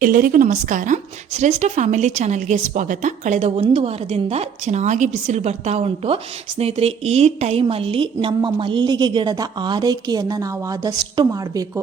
ಎಲ್ಲರಿಗೂ ನಮಸ್ಕಾರ. ಶ್ರೇಷ್ಠ ಫ್ಯಾಮಿಲಿ ಚಾನಲ್ಗೆ ಸ್ವಾಗತ. ಕಳೆದ ಒಂದು ವಾರದಿಂದ ಚೆನ್ನಾಗಿ ಬಿಸಿಲು ಬರ್ತಾ ಉಂಟು. ಸ್ನೇಹಿತರೆ, ಈ ಟೈಮಲ್ಲಿ ನಮ್ಮ ಮಲ್ಲಿಗೆ ಗಿಡದ ಆರೈಕೆಯನ್ನು ನಾವು ಆದಷ್ಟು ಮಾಡಬೇಕು.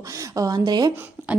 ಅಂದರೆ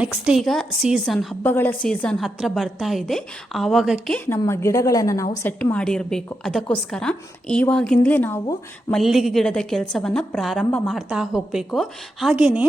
ನೆಕ್ಸ್ಟ್ ಈಗ ಸೀಸನ್ ಹಬ್ಬಗಳ ಸೀಸನ್ ಹತ್ತಿರ ಬರ್ತಾ ಇದೆ. ಆವಾಗಕ್ಕೆ ನಮ್ಮ ಗಿಡಗಳನ್ನು ನಾವು ಸೆಟ್ ಮಾಡಿರಬೇಕು. ಅದಕ್ಕೋಸ್ಕರ ಇವಾಗಿಂದಲೇ ನಾವು ಮಲ್ಲಿಗೆ ಗಿಡದ ಕೆಲಸವನ್ನು ಪ್ರಾರಂಭ ಮಾಡ್ತಾ ಹೋಗಬೇಕು. ಹಾಗೆಯೇ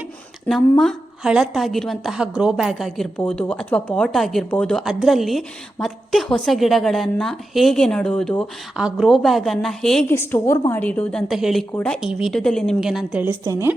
ನಮ್ಮ ಹಳತ್ತಾಗಿರುವಂತಹ ಗ್ರೋ ಬ್ಯಾಗ್ ಆಗಿರ್ಬೋದು ಅಥವಾ ಪಾಟ್ ಆಗಿರ್ಬೋದು, ಅದರಲ್ಲಿ ಮತ್ತೆ ಹೊಸ ಗಿಡಗಳನ್ನು ಹೇಗೆ ನಡುವುದು, ಆ ಗ್ರೋ ಬ್ಯಾಗನ್ನು ಹೇಗೆ ಸ್ಟೋರ್ ಮಾಡಿಡುವುದು ಅಂತ ಹೇಳಿ ಕೂಡ ಈ ವಿಡಿಯೋದಲ್ಲಿ ನಿಮಗೆ ನಾನು ತಿಳಿಸ್ತೇನೆ.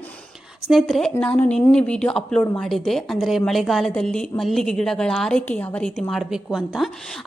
ಸ್ನೇಹಿತರೆ, ನಾನು ನಿನ್ನೆ ವಿಡಿಯೋ ಅಪ್ಲೋಡ್ ಮಾಡಿದ್ದೆ. ಅಂದರೆ ಮಳೆಗಾಲದಲ್ಲಿ ಮಲ್ಲಿಗೆ ಗಿಡಗಳ ಆರೈಕೆ ಯಾವ ರೀತಿ ಮಾಡಬೇಕು ಅಂತ.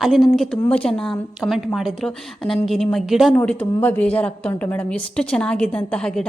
ಅಲ್ಲಿ ನನಗೆ ತುಂಬ ಜನ ಕಮೆಂಟ್ ಮಾಡಿದರು, ನನಗೆ ನಿಮ್ಮ ಗಿಡ ನೋಡಿ ತುಂಬ ಬೇಜಾರಾಗ್ತಾ ಉಂಟು ಮೇಡಮ್ ಎಷ್ಟು ಚೆನ್ನಾಗಿದ್ದಂತಹ ಗಿಡ,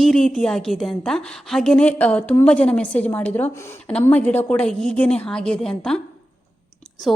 ಈ ರೀತಿಯಾಗಿದೆ ಅಂತ. ಹಾಗೆಯೇ ತುಂಬ ಜನ ಮೆಸೇಜ್ ಮಾಡಿದರು, ನಮ್ಮ ಗಿಡ ಕೂಡ ಹೀಗೇ ಆಗಿದೆ ಅಂತ. ಸೊ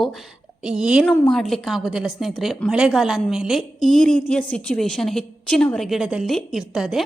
ಏನು ಮಾಡಲಿಕ್ಕಾಗೋದಿಲ್ಲ ಸ್ನೇಹಿತರೆ. ಮಳೆಗಾಲ ಅಂದಮೇಲೆ ಈ ರೀತಿಯ ಸಿಚುವೇಶನ್ ಹೆಚ್ಚಿನವರ ಗಿಡದಲ್ಲಿ ಇರ್ತದೆ.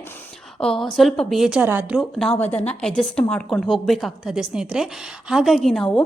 ಸ್ವಲ್ಪ ಬೇಜಾರಾದರೂ ನಾವು ಅದನ್ನು ಅಡ್ಜಸ್ಟ್ ಮಾಡ್ಕೊಂಡು ಹೋಗಬೇಕಾಗ್ತದೆ ಸ್ನೇಹಿತರೆ. ಹಾಗಾಗಿ ನಾವು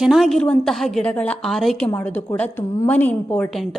ಚೆನ್ನಾಗಿರುವಂತಹ ಗಿಡಗಳ ಆರೈಕೆ ಮಾಡೋದು ಕೂಡ ತುಂಬಾ ಇಂಪಾರ್ಟೆಂಟ್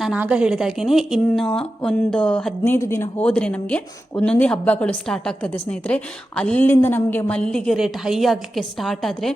ನಾನು ಆಗ ಹೇಳಿದಾಗೇ ಇನ್ನು ಒಂದು ಹದಿನೈದು ದಿನ ಹೋದರೆ ನಮಗೆ ಒಂದೊಂದೇ ಹಬ್ಬಗಳು ಸ್ಟಾರ್ಟ್ ಆಗ್ತದೆ ಸ್ನೇಹಿತರೆ. ಅಲ್ಲಿಂದ ನಮಗೆ ಮಲ್ಲಿಗೆ ರೇಟ್ ಹೈ ಆಗಲಿಕ್ಕೆ ಸ್ಟಾರ್ಟ್ ಆದರೆ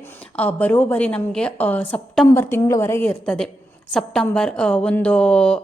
ಬರೋಬರಿ ನಮಗೆ ಸೆಪ್ಟೆಂಬರ್ ತಿಂಗಳವರೆಗೆ ಇರ್ತದೆ. ಸೆಪ್ಟೆಂಬರ್ ಒಂದು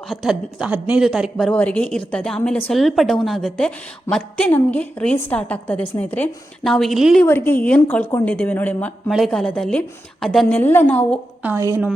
ಹತ್ತು ಹದ್, ಹದಿನೈದು ತಾರೀಕು ಬರುವವರೆಗೆ ಇರ್ತದೆ. ಆಮೇಲೆ ಸ್ವಲ್ಪ ಡೌನ್ ಆಗುತ್ತೆ. ಮತ್ತೆ ನಮಗೆ ರೀಸ್ಟಾರ್ಟ್ ಆಗ್ತದೆ ಸ್ನೇಹಿತರೆ. ನಾವು ಇಲ್ಲಿವರೆಗೆ ಏನು ಕಳ್ಕೊಂಡಿದ್ದೇವೆ ನೋಡಿ ಮಳೆಗಾಲದಲ್ಲಿ, ಅದನ್ನೆಲ್ಲ ನಾವು ಏನು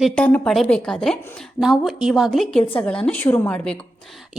ರಿಟರ್ನ್ ಪಡೆಯಬೇಕಾದ್ರೆ ನಾವು ಇವಾಗಲೇ ಕೆಲಸಗಳನ್ನು ಶುರು ಮಾಡಬೇಕು.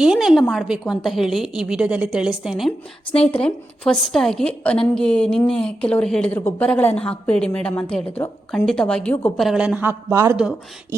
ಏನೆಲ್ಲ ಮಾಡಬೇಕು ಅಂತ ಹೇಳಿ ಈ ವಿಡಿಯೋದಲ್ಲಿ ತಿಳಿಸ್ತೇನೆ. ಸ್ನೇಹಿತರೆ ಫಸ್ಟಾಗಿ ನನಗೆ ನಿನ್ನೆ ಕೆಲವರು ಹೇಳಿದರು, ಗೊಬ್ಬರಗಳನ್ನು ಹಾಕಬೇಡಿ ಮೇಡಮ್ ಅಂತ ಹೇಳಿದರು. ಖಂಡಿತವಾಗಿಯೂ ಗೊಬ್ಬರಗಳನ್ನು ಹಾಕಬಾರ್ದು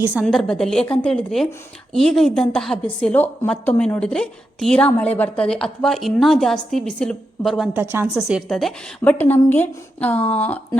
ಈ ಸಂದರ್ಭದಲ್ಲಿ. ಯಾಕಂತ ಹೇಳಿದರೆ, ಈಗ ಇದ್ದಂತಹ ಬಿಸಿಲು ಮತ್ತೊಮ್ಮೆ ನೋಡಿದರೆ ತೀರಾ ಮಳೆ ಬರ್ತದೆ ಅಥವಾ ಇನ್ನೂ ಜಾಸ್ತಿ ಬಿಸಿಲು ಬರುವಂಥ ಚಾನ್ಸಸ್ ಇರ್ತದೆ. ಬಟ್ ನಮಗೆ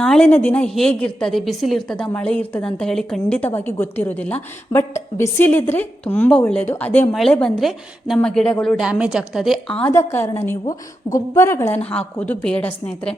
ನಾಳಿನ ದಿನ ಹೇಗಿರ್ತದೆ ಬಿಸಿಲಿರ್ತದ ಮಳೆ ಇರ್ತದೆ ಅಂತ ಹೇಳಿ ಖಂಡಿತವಾಗಿ ಗೊತ್ತಿರೋದಿಲ್ಲ ಬಟ್ ಬಿಸಿಲಿದ್ರೆ ತುಂಬ ಒಳ್ಳೆಯದು ಅದೇ ಮಳೆ ಬಂದರೆ ನಮ್ಮ ಗಿಡಗಳು ಡ್ಯಾಮೇಜ್ ಆಗ್ತದೆ. ಆದ ಕಾರಣ ನೀವು ಗೊಬ್ಬರಗಳನ್ನು ಹಾಕೋದು ಬೇಡ ಸ್ನೇಹಿತರೆ.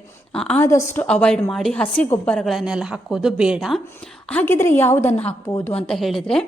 ಆದಷ್ಟು ಅವಾಯ್ಡ್ ಮಾಡಿ ಹಸಿ ಗೊಬ್ಬರಗಳನ್ನೆಲ್ಲ ಹಾಕೋದು ಬೇಡ. ಹಾಗಿದ್ರೆ ಯಾವುದನ್ನು ಹಾಕ್ಬೋದು ಅಂತ ಹೇಳಿದರೆ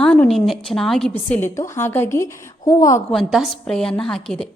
ನಾನು ನಿನ್ನೆ ಚೆನ್ನಾಗಿ ಬಿಸಿಲಿತ್ತು. ಹಾಗಾಗಿ ಹೂವಾಗುವಂತಹ ಸ್ಪ್ರೇಯನ್ನು ಹಾಕಿದೆ.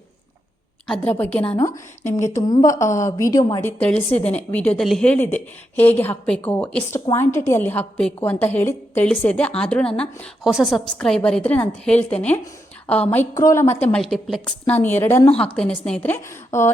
ಅದರ ಬಗ್ಗೆ ನಾನು ನಿಮಗೆ ತುಂಬ ವಿಡಿಯೋ ಮಾಡಿ ತಿಳಿಸಿದ್ದೇನೆ. ವಿಡಿಯೋದಲ್ಲಿ ಹೇಳಿದೆ ಹೇಗೆ ಹಾಕಬೇಕು, ಎಷ್ಟು ಕ್ವಾಂಟಿಟಿಯಲ್ಲಿ ಹಾಕಬೇಕು ಅಂತ ಹೇಳಿ ತಿಳಿಸಿದ್ದೆ. ಆದರೂ ನನ್ನ ಹೊಸ ಸಬ್ಸ್ಕ್ರೈಬರ್ ಇದ್ದರೆ ನಾನು ಹೇಳ್ತೇನೆ. ಮೈಕ್ರೋಲ ಮತ್ತು ಮಲ್ಟಿಪ್ಲೆಕ್ಸ್ ನಾನು ಎರಡನ್ನೂ ಹಾಕ್ತೇನೆ ಸ್ನೇಹಿತರೆ.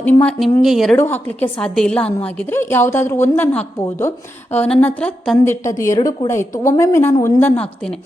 ನಿಮ್ಮ, ನಿಮಗೆ ಎರಡೂ ಹಾಕಲಿಕ್ಕೆ ಸಾಧ್ಯ ಇಲ್ಲ ಅನ್ನುವಾಗಿದ್ದರೆ ಯಾವುದಾದ್ರೂ ಒಂದನ್ನು ಹಾಕ್ಬೋದು. ನನ್ನ ಹತ್ರ ತಂದಿಟ್ಟದ್ದು ಎರಡು ಕೂಡ ಇತ್ತು. ಒಮ್ಮೊಮ್ಮೆ ನಾನು ಒಂದನ್ನು ಹಾಕ್ತೇನೆ.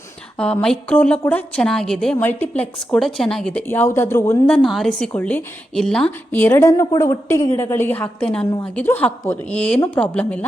ಮೈಕ್ರೋಲ ಕೂಡ ಚೆನ್ನಾಗಿದೆ ಮಲ್ಟಿಪ್ಲೆಕ್ಸ್ ಕೂಡ ಚೆನ್ನಾಗಿದೆ. ಯಾವುದಾದ್ರೂ ಒಂದನ್ನು ಆರಿಸಿಕೊಳ್ಳಿ. ಇಲ್ಲ, ಎರಡನ್ನು ಕೂಡ ಒಟ್ಟಿಗೆ ಗಿಡಗಳಿಗೆ ಹಾಕ್ತೇನೆ ಅನ್ನುವಾಗಿದ್ರೂ ಹಾಕ್ಬೋದು. ಏನೂ ಪ್ರಾಬ್ಲಮ್ ಇಲ್ಲ.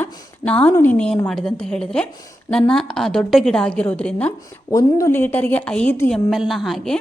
ನಾನು ನೀನು ಏನು ಮಾಡಿದೆ ಅಂತ ಹೇಳಿದರೆ ನನ್ನ ದೊಡ್ಡ ಗಿಡ ಆಗಿರೋದ್ರಿಂದ ಒಂದು ಲೀಟರ್ಗೆ ಐದು ಎಂ ಎಲ್ನ ಹಾಗೆ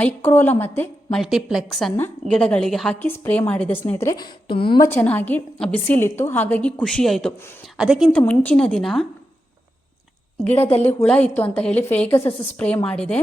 ಮೈಕ್ರೋಲ ಮತ್ತು ಮಲ್ಟಿಪ್ಲೆಕ್ಸನ್ನು ಗಿಡಗಳಿಗೆ ಹಾಕಿ ಸ್ಪ್ರೇ ಮಾಡಿದೆ ಸ್ನೇಹಿತರೆ. ತುಂಬ ಚೆನ್ನಾಗಿ ಬಿಸಿಲಿತ್ತು, ಹಾಗಾಗಿ ಖುಷಿಯಾಯಿತು ಅದಕ್ಕಿಂತ ಮುಂಚಿನ ದಿನ ಗಿಡದಲ್ಲಿ ಹುಳ ಇತ್ತು ಅಂತ ಹೇಳಿ ಫೇಗಸಸ್ ಸ್ಪ್ರೇ ಮಾಡಿದೆ.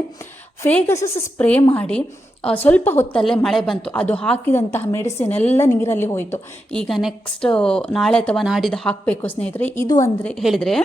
ಫೇಗಸಸ್ ಸ್ಪ್ರೇ ಮಾಡಿ ಸ್ವಲ್ಪ ಹೊತ್ತಲ್ಲೇ ಮಳೆ ಬಂತು. ಅದು ಹಾಕಿದಂತಹ ಮೆಡಿಸಿನ್ ಎಲ್ಲ ನೀರಲ್ಲಿ ಹೋಯಿತು. ಈಗ ನೆಕ್ಸ್ಟ್ ನಾಳೆ ಅಥವಾ ನಾಡಿದ ಹಾಕಬೇಕು ಸ್ನೇಹಿತರೆ, ಇದು ಅಂದರೆ ಹೇಳಿದರೆ,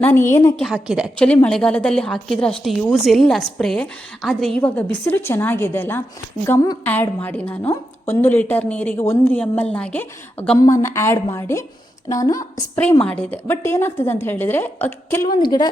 ನಾನು ಏನಕ್ಕೆ ಹಾಕಿದೆ? ಆ್ಯಕ್ಚುಲಿ ಮಳೆಗಾಲದಲ್ಲಿ ಹಾಕಿದರೆ ಅಷ್ಟು ಯೂಸ್ ಇಲ್ಲ ಸ್ಪ್ರೇ ಆದರೆ ಇವಾಗ ಬಿಸಿಲು ಚೆನ್ನಾಗಿದೆ ಅಲ್ಲ ಗಮ್ ಆ್ಯಡ್ ಮಾಡಿ ನಾನು. ಒಂದು ಲೀಟರ್ ನೀರಿಗೆ ಒಂದು ಎಂ ಎಲ್ನಾಗೆ ಗಮ್ಮನ್ನು ಆ್ಯಡ್ ಮಾಡಿ ನಾನು ಸ್ಪ್ರೇ ಮಾಡಿದೆ. ಬಟ್ ಏನಾಗ್ತದೆ ಅಂತ ಹೇಳಿದರೆ ಕೆಲವೊಂದು ಗಿಡ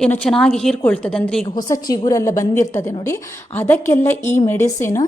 ಏನು ಚೆನ್ನಾಗಿ ಹೀರ್ಕೊಳ್ತದೆ. ಅಂದರೆ ಈಗ ಹೊಸ ಚಿಗುರೆಲ್ಲ ಬಂದಿರ್ತದೆ ನೋಡಿ. ಅದಕ್ಕೆಲ್ಲ ಈ ಮೆಡಿಸಿನ್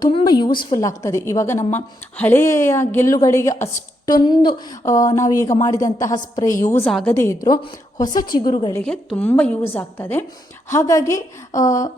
ತುಂಬ ಯೂಸ್ಫುಲ್ ಆಗ್ತದೆ. ಇವಾಗ ನಮ್ಮ ಹಳೆಯ ಗೆಲ್ಲುಗಳಿಗೆ ಅಷ್ಟೊಂದು ಆ, ನಾವೀಗ ಮಾಡಿದಂತಹ ಸ್ಪ್ರೇ ಯೂಸ್ ಆಗದೇ ಇದ್ದರೂ ಹೊಸ ಚಿಗುರುಗಳಿಗೆ ತುಂಬ ಯೂಸ್ ಆಗ್ತದೆ. ಹಾಗಾಗಿ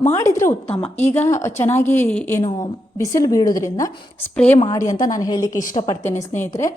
ಮಾಡಿದರೆ ಉತ್ತಮ. ಈಗ ಚೆನ್ನಾಗಿ ಏನು ಬಿಸಿಲು ಬೀಳೋದ್ರಿಂದ ಸ್ಪ್ರೇ ಮಾಡಿ ಅಂತ ನಾನು ಹೇಳಲಿಕ್ಕೆ ಇಷ್ಟಪಡ್ತೇನೆ ಸ್ನೇಹಿತರೆ.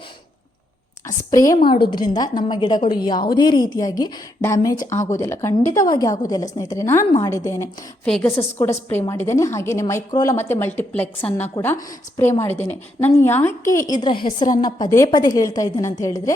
ಸ್ಪ್ರೇ ಮಾಡೋದ್ರಿಂದ ನಮ್ಮ ಗಿಡಗಳು ಯಾವುದೇ ರೀತಿಯಾಗಿ ಡ್ಯಾಮೇಜ್ ಆಗೋದಿಲ್ಲ, ಖಂಡಿತವಾಗಿ ಆಗೋದಿಲ್ಲ ಸ್ನೇಹಿತರೆ. ನಾನು ಮಾಡಿದ್ದೇನೆ. ಫೇಗಸಸ್ ಕೂಡ ಸ್ಪ್ರೇ ಮಾಡಿದ್ದೇನೆ. ಹಾಗೆಯೇ ಮೈಕ್ರೋಲ ಮತ್ತು ಮಲ್ಟಿಪ್ಲೆಕ್ಸನ್ನು ಕೂಡ ಸ್ಪ್ರೇ ಮಾಡಿದ್ದೇನೆ. ನಾನು ಯಾಕೆ ಇದರ ಹೆಸರನ್ನು ಪದೇ ಪದೇ ಹೇಳ್ತಾ ಇದ್ದೇನೆ ಅಂತ ಹೇಳಿದರೆ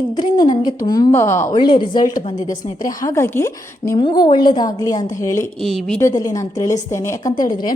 ಇದರಿಂದ ನನಗೆ ತುಂಬ ಒಳ್ಳೆಯ ರಿಸಲ್ಟ್ ಬಂದಿದೆ ಸ್ನೇಹಿತರೆ. ಹಾಗಾಗಿ ನಿಮಗೂ ಒಳ್ಳೆಯದಾಗಲಿ ಅಂತ ಹೇಳಿ ಈ ವಿಡಿಯೋದಲ್ಲಿ ನಾನು ತಿಳಿಸ್ತೇನೆ. ಯಾಕಂತ ಹೇಳಿದರೆ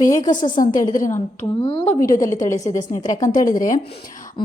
ಫೇಗಸಸ್ ಅಂತ ಹೇಳಿದರೆ ನಾನು ತುಂಬ ವಿಡಿಯೋದಲ್ಲಿ ತಿಳಿಸಿದೆ ಸ್ನೇಹಿತರೆ. ಯಾಕಂತ ಹೇಳಿದರೆ,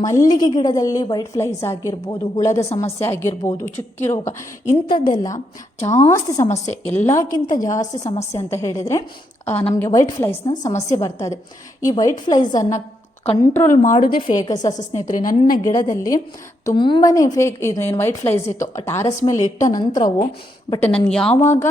ಮಲ್ಲಿಗೆ ಗಿಡದಲ್ಲಿ ಗಿಡಗಳಲ್ಲಿ ವೈಟ್ ಫ್ಲೈಸ್ ಆಗಿರ್ಬೋದು, ಹುಳದ ಸಮಸ್ಯೆ ಆಗಿರ್ಬೋದು, ಚುಕ್ಕಿ ರೋಗ, ಇಂಥದ್ದೆಲ್ಲ ಜಾಸ್ತಿ ಸಮಸ್ಯೆ, ಎಲ್ಲಕ್ಕಿಂತ ಜಾಸ್ತಿ ಸಮಸ್ಯೆ ಅಂತ ಹೇಳಿದರೆ ನಮಗೆ ವೈಟ್ ಫ್ಲೈಸ್ನ ಸಮಸ್ಯೆ ಬರ್ತದೆ ಈ ವೈಟ್ ಫ್ಲೈಸನ್ನು ಕಂಟ್ರೋಲ್ ಮಾಡೋದೇ ಫೇಗಸಸ್ ಸ್ನೇಹಿತರೆ. ನನ್ನ ಗಿಡದಲ್ಲಿ ತುಂಬಾ ಫೇಕ್ ಇದು ಏನು ವೈಟ್ ಫ್ಲೈಸ್ ಇತ್ತು. ಟಾರಸ್ ಮೇಲೆ ಇಟ್ಟ ನಂತರವು, ಬಟ್ ನಾನು ಯಾವಾಗ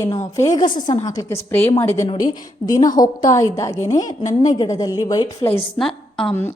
ಏನು ಫೇಗಸಸನ್ನು ಹಾಕಲಿಕ್ಕೆ ಸ್ಪ್ರೇ ಮಾಡಿದೆ ನೋಡಿ, ದಿನ ಹೋಗ್ತಾ ಇದ್ದಾಗೇ ನನ್ನ ಗಿಡದಲ್ಲಿ ವೈಟ್ ಫ್ಲೈಸ್ನ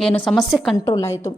ಏನು ಸಮಸ್ಯೆ ಕಂಟ್ರೋಲ್ ಆಯಿತು.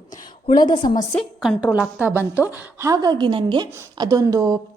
ಹುಳದ ಸಮಸ್ಯೆ ಕಂಟ್ರೋಲ್ ಆಗ್ತಾ ಬಂತು. ಹಾಗಾಗಿ ನನಗೆ ಅದೊಂದು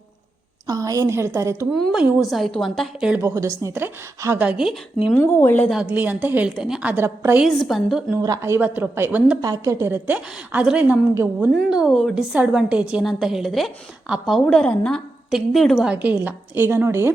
ಏನು ಹೇಳ್ತಾರೆ, ತುಂಬ ಯೂಸ್ ಆಯಿತು ಅಂತ ಹೇಳಬಹುದು ಸ್ನೇಹಿತರೆ. ಹಾಗಾಗಿ ನಿಮಗೂ ಒಳ್ಳೆಯದಾಗಲಿ ಅಂತ ಹೇಳ್ತೇನೆ. ಅದರ ಪ್ರೈಸ್ ಬಂದು ನೂರ ಐವತ್ತು ರೂಪಾಯಿ. ಒಂದು ಪ್ಯಾಕೆಟ್ ಇರುತ್ತೆ. ಆದರೆ ನಮಗೆ ಒಂದು ಡಿಸ್ಅಡ್ವಾಂಟೇಜ್ ಏನಂತ ಹೇಳಿದರೆ, ಆ ಪೌಡರನ್ನು ತೆಗೆದಿಡುವ ಹಾಗೆ ಇಲ್ಲ. ಈಗ ನೋಡಿ,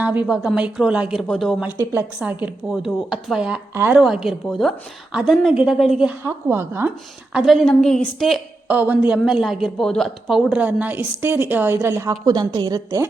ನಾವಿವಾಗ ಮೈಕ್ರೋಲ್ ಆಗಿರ್ಬೋದು, ಮಲ್ಟಿಪ್ಲೆಕ್ಸ್ ಆಗಿರ್ಬೋದು, ಅಥವಾ ಆ್ಯರೋ ಆಗಿರ್ಬೋದು, ಅದನ್ನು ಗಿಡಗಳಿಗೆ ಹಾಕುವಾಗ ಅದರಲ್ಲಿ ನಮಗೆ ಇಷ್ಟೇ ಒಂದು ಎಂ ಎಲ್ ಆಗಿರ್ಬೋದು ಅಥವಾ ಪೌಡ್ರನ್ನು ಇಷ್ಟೇ ಇದರಲ್ಲಿ ಹಾಕೋದಂತ ಇರುತ್ತೆ.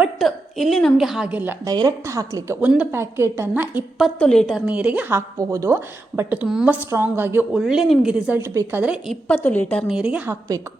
ಬಟ್ ಇಲ್ಲಿ ನಮಗೆ ಹಾಗಿಲ್ಲ. ಡೈರೆಕ್ಟ್ ಹಾಕಲಿಕ್ಕೆ ಒಂದು ಪ್ಯಾಕೆಟನ್ನು ಇಪ್ಪತ್ತು ಲೀಟರ್ ನೀರಿಗೆ ಹಾಕಬಹುದು. ಬಟ್ ತುಂಬ ಸ್ಟ್ರಾಂಗ್ ಆಗಿ ಒಳ್ಳೆ ನಿಮಗೆ ರಿಸಲ್ಟ್ ಬೇಕಾದರೆ ಇಪ್ಪತ್ತು ಲೀಟರ್ ನೀರಿಗೆ ಹಾಕಬೇಕು.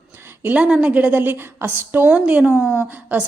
ಇಲ್ಲ ನನ್ನ ಗಿಡದಲ್ಲಿ ಅಷ್ಟೊಂದೇನು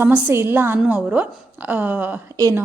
ಸಮಸ್ಯೆ ಇಲ್ಲ ಅನ್ನುವರು ಏನು,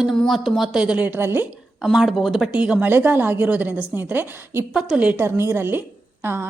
ಒಂದು ಮೂವತ್ತು ಮೂವತ್ತೈದು ಲೀಟ್ರಲ್ಲಿ ಮಾಡಬಹುದು ಬಟ್ ಈಗ ಮಳೆಗಾಲ ಆಗಿರೋದ್ರಿಂದ ಸ್ನೇಹಿತರೆ, ಇಪ್ಪತ್ತು ಲೀಟರ್ ನೀರಲ್ಲಿ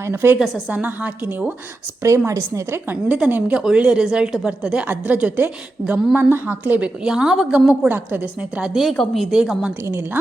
ಏನು ಫೇಗಸಸನ್ನು ಹಾಕಿ ನೀವು ಸ್ಪ್ರೇ ಮಾಡಿ ಸ್ನೇಹಿತರೆ, ಖಂಡಿತ ನಿಮಗೆ ಒಳ್ಳೆಯ ರಿಸಲ್ಟ್ ಬರ್ತದೆ. ಅದರ ಜೊತೆ ಗಮ್ಮನ್ನು ಹಾಕಲೇಬೇಕು. ಯಾವ ಗಮ್ಮು ಕೂಡ ಆಗ್ತದೆ ಸ್ನೇಹಿತರೆ, ಅದೇ ಗಮ್ ಇದೇ ಗಮ್ ಅಂತ ಏನಿಲ್ಲ.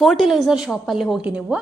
ಫರ್ಟಿಲೈಸರ್ ಶಾಪಲ್ಲಿ ಹೋಗಿ ನೀವು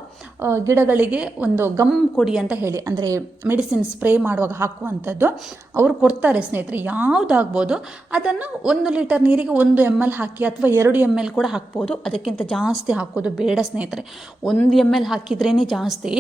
ಗಿಡಗಳಿಗೆ ಒಂದು ಗಮ್ ಕೊಡಿ ಅಂತ ಹೇಳಿ, ಅಂದರೆ ಮೆಡಿಸಿನ್ ಸ್ಪ್ರೇ ಮಾಡುವಾಗ ಹಾಕುವಂಥದ್ದು ಅವರು ಕೊಡ್ತಾರೆ ಸ್ನೇಹಿತರೆ. ಯಾವುದಾಗ್ಬೋದು, ಅದನ್ನು ಒಂದು ಲೀಟರ್ ನೀರಿಗೆ ಒಂದು ಎಂ ಎಲ್ ಹಾಕಿ ಅಥವಾ ಎರಡು ಎಂ ಎಲ್ ಕೂಡ ಹಾಕ್ಬೋದು. ಅದಕ್ಕಿಂತ ಜಾಸ್ತಿ ಹಾಕೋದು ಬೇಡ ಸ್ನೇಹಿತರೆ. ಒಂದು ಎಂ ಎಲ್ ಹಾಕಿದ್ರೇ ಜಾಸ್ತಿ.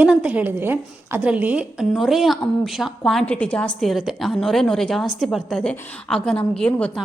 ಏನಂತ ಹೇಳಿದರೆ ಅದರಲ್ಲಿ ನೊರೆಯ ಅಂಶ ಕ್ವಾಂಟಿಟಿ ಜಾಸ್ತಿ ಇರುತ್ತೆ. ಆ ನೊರೆ ನೊರೆ ಜಾಸ್ತಿ ಬರ್ತಾ ಇದೆ. ಆಗ ನಮಗೇನು ಗೊತ್ತಾ?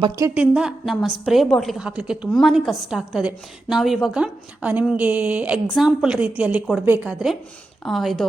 ಬಕೆಟಿಂದ ನಮ್ಮ ಸ್ಪ್ರೇ ಬಾಟ್ಲಿಗೆ ಹಾಕಲಿಕ್ಕೆ ತುಂಬಾ ಕಷ್ಟ ಆಗ್ತದೆ ನಾವಿವಾಗ ನಿಮಗೆ ಎಕ್ಸಾಂಪಲ್ ರೀತಿಯಲ್ಲಿ ಕೊಡಬೇಕಾದ್ರೆ ಇದು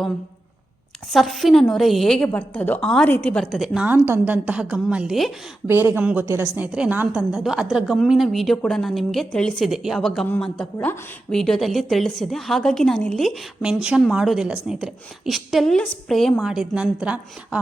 ಸರ್ಫಿನ ನೊರೆ ಹೇಗೆ ಬರ್ತದೋ ಆ ರೀತಿ ಬರ್ತದೆ. ನಾನು ತಂದಂತಹ ಗಮ್ಮಲ್ಲಿ, ಬೇರೆ ಗಮ್ ಗೊತ್ತಿಲ್ಲ ಸ್ನೇಹಿತರೆ, ನಾನು ತಂದದ್ದು ಅದರ ಗಮ್ಮಿನ ವಿಡಿಯೋ ಕೂಡ ನಾನು ನಿಮಗೆ ತಿಳಿಸಿದೆ. ಯಾವ ಗಮ್ ಅಂತ ಕೂಡ ವಿಡಿಯೋದಲ್ಲಿ ತಿಳಿಸಿದೆ. ಹಾಗಾಗಿ ನಾನಿಲ್ಲಿ ಮೆನ್ಷನ್ ಮಾಡೋದಿಲ್ಲ ಸ್ನೇಹಿತರೆ. ಇಷ್ಟೆಲ್ಲ ಸ್ಪ್ರೇ ಮಾಡಿದ ನಂತರ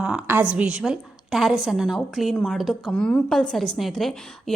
ಆ್ಯಸ್ ಯೂಶ್ವಲ್ ಟ್ಯಾರೆಸನ್ನು ನಾವು ಕ್ಲೀನ್ ಮಾಡೋದು ಕಂಪಲ್ಸರಿ ಸ್ನೇಹಿತರೆ.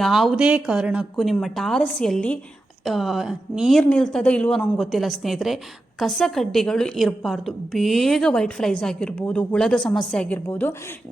ಯಾವುದೇ ಕಾರಣಕ್ಕೂ ನಿಮ್ಮ ಟ್ಯಾರಸಿಯಲ್ಲಿ ನೀರು ನಿಲ್ತದೋ ಇಲ್ವೋ ನಂಗೆ ಗೊತ್ತಿಲ್ಲ ಸ್ನೇಹಿತರೆ. ಕಸ ಕಡ್ಡಿಗಳು ಇರಬಾರ್ದು. ಬೇಗ ವೈಟ್ ಫ್ಲೈಸ್ ಆಗಿರ್ಬೋದು, ಹುಳದ ಸಮಸ್ಯೆ ಆಗಿರ್ಬೋದು,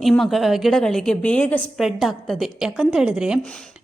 ನಿಮ್ಮ ಗಿಡಗಳಿಗೆ ಬೇಗ ಸ್ಪ್ರೆಡ್ ಆಗ್ತದೆ. ಯಾಕಂತ ಹೇಳಿದರೆ,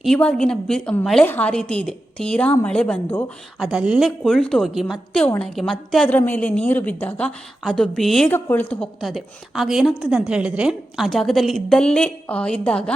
ಇವಾಗಿನ ಬಿ, ಮಳೆ ಆ ರೀತಿ ಇದೆ. ತೀರಾ ಮಳೆ ಬಂದು ಅದಲ್ಲೇ ಕೊಳ್ತೋಗಿ, ಮತ್ತೆ ಒಣಗಿ, ಮತ್ತೆ ಅದರ ಮೇಲೆ ನೀರು ಬಿದ್ದಾಗ ಅದು ಬೇಗ ಕೊಳ್ತು ಹೋಗ್ತದೆ. ಆಗ ಏನಾಗ್ತದೆ ಅಂತ ಹೇಳಿದರೆ, ಆ ಜಾಗದಲ್ಲಿ ಇದ್ದಲ್ಲೇ ಇದ್ದಾಗ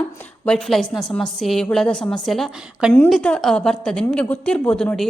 ವೈಟ್ ಫ್ಲೈಸ್ನ ಸಮಸ್ಯೆ, ಹುಳದ ಸಮಸ್ಯೆ ಎಲ್ಲ ಖಂಡಿತ ಬರ್ತದೆ. ನಿಮಗೆ ಗೊತ್ತಿರ್ಬೋದು ನೋಡಿ,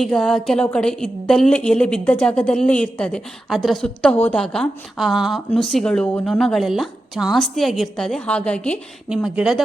ಈಗ ಕೆಲವು ಕಡೆ ಇದ್ದಲ್ಲೇ, ಎಲೆ ಬಿದ್ದ ಜಾಗದಲ್ಲೇ ಇರ್ತದೆ. ಅದರ ಸುತ್ತ ಹೋದಾಗ ನುಸಿಗಳು, ನೊಣಗಳೆಲ್ಲ ಜಾಸ್ತಿಯಾಗಿರ್ತದೆ. ಹಾಗಾಗಿ ನಿಮ್ಮ ಗಿಡದ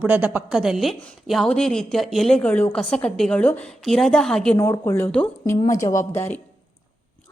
ಬುಡದ ಪಕ್ಕದಲ್ಲಿ ಯಾವುದೇ ರೀತಿಯ ಎಲೆಗಳು, ಕಸಕಡ್ಡಿಗಳು ಇರದ ಹಾಗೆ ನೋಡಿಕೊಳ್ಳೋದು ನಿಮ್ಮ ಜವಾಬ್ದಾರಿ.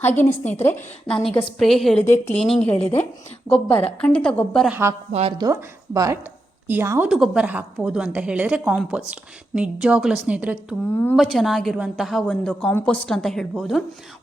ಹಾಗೆಯೇ ಸ್ನೇಹಿತರೆ, ನಾನೀಗ ಸ್ಪ್ರೇ ಹೇಳಿದೆ, ಕ್ಲೀನಿಂಗ್ ಹೇಳಿದೆ. ಗೊಬ್ಬರ, ಖಂಡಿತ ಗೊಬ್ಬರ ಹಾಕಬಾರ್ದು, ಬಟ್ ಯಾವುದು ಗೊಬ್ಬರ ಹಾಕ್ಬೋದು ಅಂತ ಹೇಳಿದರೆ ಕಾಂಪೋಸ್ಟ್ ನಿಜವಾಗ್ಲೂ ಸ್ನೇಹಿತರೆ, ತುಂಬ ಚೆನ್ನಾಗಿರುವಂತಹ ಒಂದು ಕಾಂಪೋಸ್ಟ್ ಅಂತ ಹೇಳ್ಬೋದು.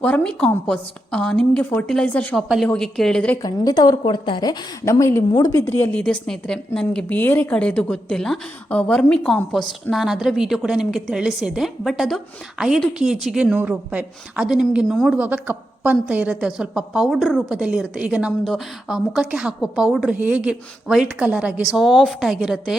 ವರ್ಮಿ ಕಾಂಪೋಸ್ಟ್ ನಿಮಗೆ ಫರ್ಟಿಲೈಸರ್ ಶಾಪಲ್ಲಿ ಹೋಗಿ ಕೇಳಿದರೆ ಖಂಡಿತ ಅವರು ಕೊಡ್ತಾರೆ. ನಮ್ಮ ಇಲ್ಲಿ ಮೂಡುಬಿದ್ರಿಯಲ್ಲಿ ಇದೆ ಸ್ನೇಹಿತರೆ, ನನಗೆ ಬೇರೆ ಕಡೆದು ಗೊತ್ತಿಲ್ಲ. ವರ್ಮಿ ಕಾಂಪೋಸ್ಟ್ ನಾನು ಅದರ ವಿಡಿಯೋ ಕೂಡ ನಿಮಗೆ ತಿಳಿಸಿದೆ. ಬಟ್ ಅದು ಐದು ಕೆ ಜಿಗೆ ನೂರು ರೂಪಾಯಿ. ಅದು ನಿಮಗೆ ನೋಡುವಾಗ ಕಪ್ ಅಂತ ಇರುತ್ತೆ ಸ್ವಲ್ಪ ಪೌಡ್ರ್ ರೂಪದಲ್ಲಿ ಇರುತ್ತೆ. ಈಗ ನಮ್ಮದು ಮುಖಕ್ಕೆ ಹಾಕುವ ಪೌಡ್ರ್ ಹೇಗೆ ವೈಟ್ ಕಲರಾಗಿ ಸಾಫ್ಟ್ ಆಗಿರುತ್ತೆ,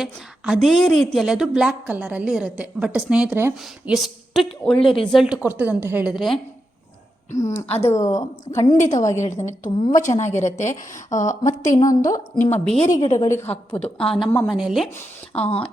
ಅದೇ ರೀತಿಯಲ್ಲಿ ಅದು ಬ್ಲ್ಯಾಕ್ ಕಲರಲ್ಲಿ ಇರುತ್ತೆ. ಬಟ್ ಸ್ನೇಹಿತರೆ, ಎಷ್ಟು ಒಳ್ಳೆ ರಿಸಲ್ಟ್ ಕೊಡ್ತದೆ ಅಂತ ಹೇಳಿದರೆ ಅದು ಖಂಡಿತವಾಗಿ ಹೇಳ್ತೀನಿ, ತುಂಬ ಚೆನ್ನಾಗಿರುತ್ತೆ. ಮತ್ತು ಇನ್ನೊಂದು, ನಿಮ್ಮ ಬೇರೆ ಗಿಡಗಳಿಗೆ ಹಾಕ್ಬೋದು. ನಮ್ಮ ಮನೆಯಲ್ಲಿ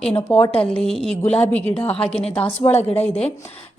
ಏನು ಪಾಟಲ್ಲಿ, ಈ ಗುಲಾಬಿ ಗಿಡ ಹಾಗೆಯೇ ದಾಸವಾಳ ಗಿಡ ಇದೆ.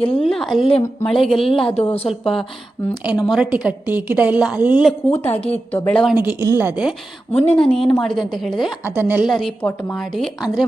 ಎಲ್ಲ ಅಲ್ಲೇ ಮಳೆಗೆಲ್ಲ ಅದು ಸ್ವಲ್ಪ ಏನು ಮೊರಟಿ ಕಟ್ಟಿ, ಗಿಡ ಎಲ್ಲ ಅಲ್ಲೇ ಕೂತಾಗಿ ಇತ್ತು, ಬೆಳವಣಿಗೆ ಇಲ್ಲದೆ. ಮೊನ್ನೆ ನಾನು ಏನು ಮಾಡಿದೆ ಅಂತ ಹೇಳಿದರೆ, ಅದನ್ನೆಲ್ಲ ರೀಪಾಟ್ ಮಾಡಿ, ಅಂದರೆ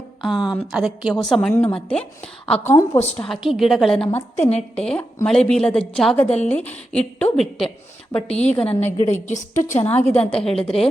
ಅದಕ್ಕೆ ಹೊಸ ಮಣ್ಣು ಮತ್ತು, ಆ ಕಾಂಪೋಸ್ಟ್ ಹಾಕಿ ಗಿಡಗಳನ್ನು ಮತ್ತೆ ನೆಟ್ಟೆ, ಮಳೆ ಬೀಳದ ಜಾಗದಲ್ಲಿ ಇಟ್ಟು ಬಿಟ್ಟೆ. ಬಟ್ ಈಗ ನನ್ನ ಗಿಡ ಎಷ್ಟು ಚೆನ್ನಾಗಿದೆ ಅಂತ ಹೇಳಿದರೆ,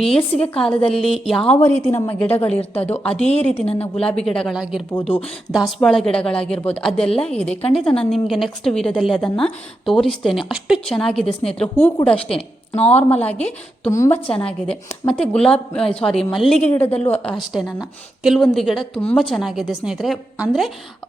ಬೇಸಿಗೆ ಕಾಲದಲ್ಲಿ ಯಾವ ರೀತಿ ನಮ್ಮ ಗಿಡಗಳಿರ್ತದೋ ಅದೇ ರೀತಿ ನನ್ನ ಗುಲಾಬಿ ಗಿಡಗಳಾಗಿರ್ಬೋದು, ದಾಸವಾಳ ಗಿಡಗಳಾಗಿರ್ಬೋದು, ಅದೆಲ್ಲ ಇದೆ. ಖಂಡಿತ ನಾನು ನಿಮಗೆ ನೆಕ್ಸ್ಟ್ ವೀಡಿಯೋದಲ್ಲಿ ಅದನ್ನು ತೋರಿಸ್ತೇನೆ. ಅಷ್ಟು ಚೆನ್ನಾಗಿದೆ ಸ್ನೇಹಿತರೆ, ಹೂ ಕೂಡ ಅಷ್ಟೇ ನಾರ್ಮಲ್ ಆಗಿ ತುಂಬ ಚೆನ್ನಾಗಿದೆ. ಮತ್ತು ಗುಲಾಬ್ ಸಾರಿ ಮಲ್ಲಿಗೆ ಗಿಡದಲ್ಲೂ ಅಷ್ಟೇ ನನ್ನ. ಕೆಲವೊಂದು ಗಿಡ ತುಂಬ ಚೆನ್ನಾಗಿದೆ ಸ್ನೇಹಿತರೆ. ಅಂದರೆ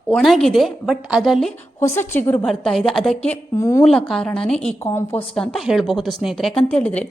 ಒಣಗಿದೆ ಬಟ್ ಅದರಲ್ಲಿ ಹೊಸ ಚಿಗುರು ಬರ್ತಾ ಇದೆ. ಅದಕ್ಕೆ ಮೂಲ ಕಾರಣನೇ ಈ ಕಾಂಪೋಸ್ಟ್ ಅಂತ ಹೇಳಬಹುದು ಸ್ನೇಹಿತರೆ. ಯಾಕಂತ ಹೇಳಿದರೆ,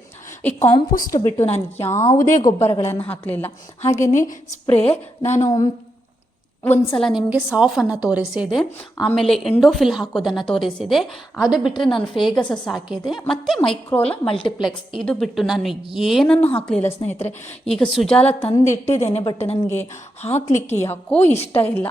ಈ ಕಾಂಪೋಸ್ಟ್ ಬಿಟ್ಟು ನಾನು ಯಾವುದೇ ಗೊಬ್ಬರಗಳನ್ನು ಹಾಕಲಿಲ್ಲ. ಹಾಗೆಯೇ ಸ್ಪ್ರೇ ನಾನು ಒಂದು ಸಲ ನಿಮಗೆ ಸಾಫನ್ನು ತೋರಿಸಿದೆ, ಆಮೇಲೆ ಎಂಡೋಫಿಲ್ ಹಾಕೋದನ್ನು ತೋರಿಸಿದೆ. ಅದು ಬಿಟ್ಟರೆ ನಾನು ಫೇಗಸಸ್ ಹಾಕಿದೆ, ಮತ್ತು ಮೈಕ್ರೋಲ ಮಲ್ಟಿಪ್ಲೆಕ್ಸ್ ಇದು ಬಿಟ್ಟು ನಾನು ಏನನ್ನು ಹಾಕಲಿಲ್ಲ ಸ್ನೇಹಿತರೆ. ಈಗ ಸುಜಾಲ ತಂದಿಟ್ಟಿದ್ದೇನೆ ಬಟ್ ನನಗೆ ಹಾಕಲಿಕ್ಕೆ ಯಾಕೋ ಇಷ್ಟ ಇಲ್ಲ.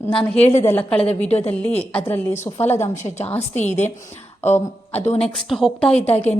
ನಾನು ಹೇಳಿದೆಲ್ಲ ಕಳೆದ ವಿಡಿಯೋದಲ್ಲಿ ಅದರಲ್ಲಿ ಸುಫಲದ ಅಂಶ ಜಾಸ್ತಿ ಇದೆ. ಅದು ನೆಕ್ಸ್ಟ್ ಹೋಗ್ತಾ ಇದ್ದಾಗೇ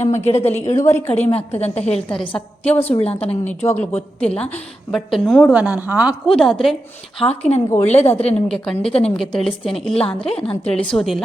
ನಮ್ಮ ಗಿಡದಲ್ಲಿ ಇಳುವರಿ ಕಡಿಮೆ ಆಗ್ತದೆ ಅಂತ ಹೇಳ್ತಾರೆ. ಸತ್ಯವ ಸುಳ್ಳ ಅಂತ ನನಗೆ ನಿಜವಾಗ್ಲೂ ಗೊತ್ತಿಲ್ಲ. ಬಟ್ ನೋಡುವ ನಾನು ಹಾಕುವುದಾದರೆ ಹಾಕಿ ನನಗೆ ಒಳ್ಳೇದಾದರೆ ನಿಮಗೆ ಖಂಡಿತ ನಿಮಗೆ ತಿಳಿಸ್ತೇನೆ. ಇಲ್ಲ ಅಂದರೆ ನಾನು ತಿಳಿಸೋದಿಲ್ಲ.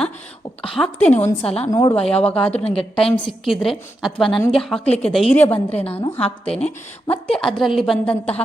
ಹಾಕ್ತೇನೆ ಒಂದು ಸಲ ನೋಡುವ ಯಾವಾಗಾದರೂ ನನಗೆ ಟೈಮ್ ಸಿಕ್ಕಿದರೆ ಅಥವಾ ನನಗೆ ಹಾಕಲಿಕ್ಕೆ ಧೈರ್ಯ ಬಂದರೆ ನಾನು ಹಾಕ್ತೇನೆ. ಮತ್ತು ಅದರಲ್ಲಿ ಬಂದಂತಹ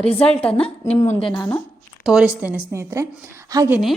ರಿಸಲ್ಟನ್ನು ನಿಮ್ಮ ಮುಂದೆ ನಾನು ತೋರಿಸ್ತೇನೆ ಸ್ನೇಹಿತರೆ. ಹಾಗೆಯೇ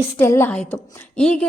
ಇಷ್ಟೆಲ್ಲ ಆಯಿತು. ಈಗ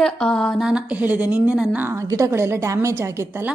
ನಾನು ಹೇಳಿದೆ, ನಿನ್ನೆ ನನ್ನ ಗಿಡಗಳೆಲ್ಲ ಡ್ಯಾಮೇಜ್ ಆಗಿತ್ತಲ್ಲ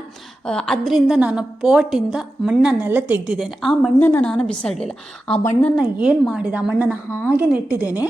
ಅದರಿಂದ ನಾನು ಪೋಟಿಂದ ಮಣ್ಣನ್ನೆಲ್ಲ ತೆಗೆದಿದ್ದೇನೆ. ಆ ಮಣ್ಣನ್ನು ನಾನು ಬಿಸಾಡಲಿಲ್ಲ. ಆ ಮಣ್ಣನ್ನು ಏನು ಮಾಡಿದೆ, ಆ ಮಣ್ಣನ್ನು ಹಾಗೆ ನೆಟ್ಟಿದ್ದೇನೆ.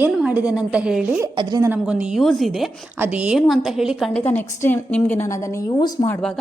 ಏನು ಮಾಡಿದ್ದೇನೆ ಅಂತ ಹೇಳಿ ಅದರಿಂದ ನಮಗೊಂದು ಯೂಸ್ ಇದೆ. ಅದು ಏನು ಅಂತ ಹೇಳಿ ಖಂಡಿತ ನೆಕ್ಸ್ಟ್ ನಿಮಗೆ ನಾನು ಅದನ್ನು ಯೂಸ್ ಮಾಡುವಾಗ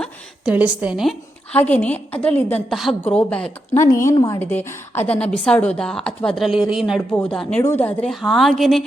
ತಿಳಿಸ್ತೇನೆ. ಹಾಗೆಯೇ ಅದರಲ್ಲಿದ್ದಂತಹ ಗ್ರೋ ಬ್ಯಾಗ್ ನಾನು ಏನು ಮಾಡಿದೆ? ಅದನ್ನು ಬಿಸಾಡೋದಾ? ಅಥವಾ ಅದರಲ್ಲಿ ರೀ ನೆಡ್ಬೋದಾ? ನೆಡುವುದಾದರೆ ಹಾಗೆಯೇ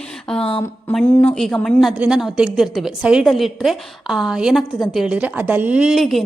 ಮಣ್ಣು, ಈಗ ಮಣ್ಣು ಅದರಿಂದ ನಾವು ತೆಗೆದಿರ್ತೇವೆ. ಸೈಡಲ್ಲಿಟ್ಟರೆ ಏನಾಗ್ತದೆ ಅಂತ ಹೇಳಿದರೆ ಅದಲ್ಲಿಗೇ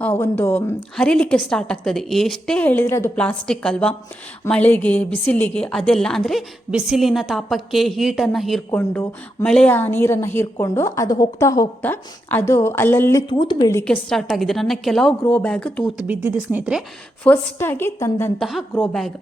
ಒಂದು ಹರಿಲಿಕ್ಕೆ ಸ್ಟಾರ್ಟ್ ಆಗ್ತದೆ. ಎಷ್ಟೇ ಹೇಳಿದರೆ ಅದು ಪ್ಲಾಸ್ಟಿಕ್ ಅಲ್ವಾ? ಮಳೆಗೆ, ಬಿಸಿಲಿಗೆ ಅದೆಲ್ಲ ಅಂದರೆ ಬಿಸಿಲಿನ ತಾಪಕ್ಕೆ ಹೀಟನ್ನು ಹೀರ್ಕೊಂಡು, ಮಳೆಯ ನೀರನ್ನು ಹೀರ್ಕೊಂಡು ಅದು ಹೋಗ್ತಾ ಹೋಗ್ತಾ ಅದು ಅಲ್ಲಲ್ಲಿ ತೂತು ಬೀಳಲಿಕ್ಕೆ ಸ್ಟಾರ್ಟ್ ಆಗಿದೆ. ನನ್ನ ಕೆಲವು ಗ್ರೋ ಬ್ಯಾಗ್ ತೂತು ಬಿದ್ದಿದೆ ಸ್ನೇಹಿತರೆ. ಫಸ್ಟಾಗಿ ತಂದಂತಹ ಗ್ರೋ ಬ್ಯಾಗ್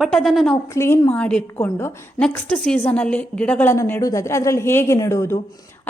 ಬಟ್ ಅದನ್ನು ನಾವು ಕ್ಲೀನ್ ಮಾಡಿಟ್ಕೊಂಡು ನೆಕ್ಸ್ಟ್ ಸೀಸನಲ್ಲಿ ಗಿಡಗಳನ್ನು ನೆಡುವುದಾದರೆ ಅದರಲ್ಲಿ ಹೇಗೆ ನೆಡುವುದು?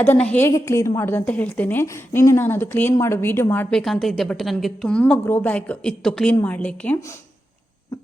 ಅದನ್ನು ಹೇಗೆ ಕ್ಲೀನ್ ಮಾಡೋದು ಅಂತ ಹೇಳ್ತೇನೆ. ನಿನ್ನೆ ನಾನು ಅದು ಕ್ಲೀನ್ ಮಾಡೋ ವೀಡಿಯೋ ಮಾಡಬೇಕಂತ ಇದ್ದೆ ಬಟ್ ನನಗೆ ತುಂಬ ಗ್ರೋ ಬ್ಯಾಗ್ ಇತ್ತು ಕ್ಲೀನ್ ಮಾಡಲಿಕ್ಕೆ.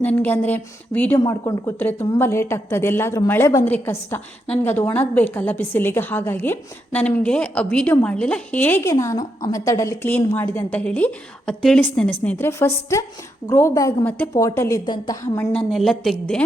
ನನಗೆ ಅಂದರೆ ವೀಡಿಯೋ ಮಾಡ್ಕೊಂಡು ಕೂತ್ರೆ ತುಂಬ ಲೇಟ್ ಆಗ್ತದೆ. ಎಲ್ಲಾದರೂ ಮಳೆ ಬಂದರೆ ಕಷ್ಟ. ನನಗೆ ಅದು ಒಣಗಬೇಕಲ್ಲ ಬಿಸಿಲಿಗೆ, ಹಾಗಾಗಿ ನಾನು ನಿಮಗೆ ವೀಡಿಯೋ ಮಾಡಲಿಲ್ಲ. ಹೇಗೆ ನಾನು ಮೆಥಡಲ್ಲಿ ಕ್ಲೀನ್ ಮಾಡಿದೆ ಅಂತ ಹೇಳಿ ತಿಳಿಸ್ತೇನೆ ಸ್ನೇಹಿತರೆ. ಫಸ್ಟ್ ಗ್ರೋ ಬ್ಯಾಗ್ ಮತ್ತು ಪಾಟಲ್ಲಿದ್ದಂತಹ ಮಣ್ಣನ್ನೆಲ್ಲ ತೆಗೆದೆ,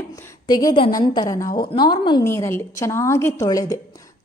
ತೆಗೆದ ನಂತರ ನಾವು ನಾರ್ಮಲ್ ನೀರಲ್ಲಿ ಚೆನ್ನಾಗಿ ತೊಳೆದೆ.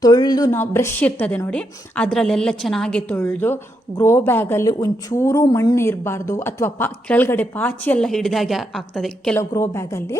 ತೊಳೆದು ನಾವು ಬ್ರಷ್ ಇರ್ತದೆ ನೋಡಿ, ಅದರಲ್ಲೆಲ್ಲ ಚೆನ್ನಾಗಿ ತೊಳೆದು ಗ್ರೋ ಬ್ಯಾಗಲ್ಲಿ ಒಂಚೂರು ಮಣ್ಣು ಇರಬಾರ್ದು ಅಥವಾ ಪಾ, ಕೆಳಗಡೆ ಪಾಚಿ ಹಿಡಿದಾಗೆ ಆಗ್ತದೆ ಕೆಲವು ಗ್ರೋ ಬ್ಯಾಗಲ್ಲಿ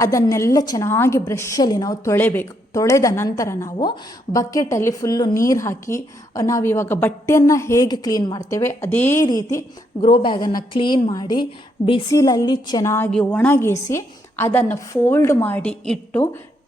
ಅದನ್ನೆಲ್ಲ ಚೆನ್ನಾಗಿ ಬ್ರಷಲ್ಲಿ ನಾವು ತೊಳೆಬೇಕು. ತೊಳೆದ ನಂತರ ನಾವು ಬಕೆಟಲ್ಲಿ ಫುಲ್ಲು ನೀರು ಹಾಕಿ, ನಾವು ಇವಾಗ ಬಟ್ಟೆಯನ್ನು ಹೇಗೆ ಕ್ಲೀನ್ ಮಾಡ್ತೇವೆ, ಅದೇ ರೀತಿ ಗ್ರೋ ಬ್ಯಾಗನ್ನು ಕ್ಲೀನ್ ಮಾಡಿ ಬಿಸಿಲಲ್ಲಿ ಚೆನ್ನಾಗಿ ಒಣಗಿಸಿ ಅದನ್ನು ಫೋಲ್ಡ್ ಮಾಡಿ ಇಟ್ಟು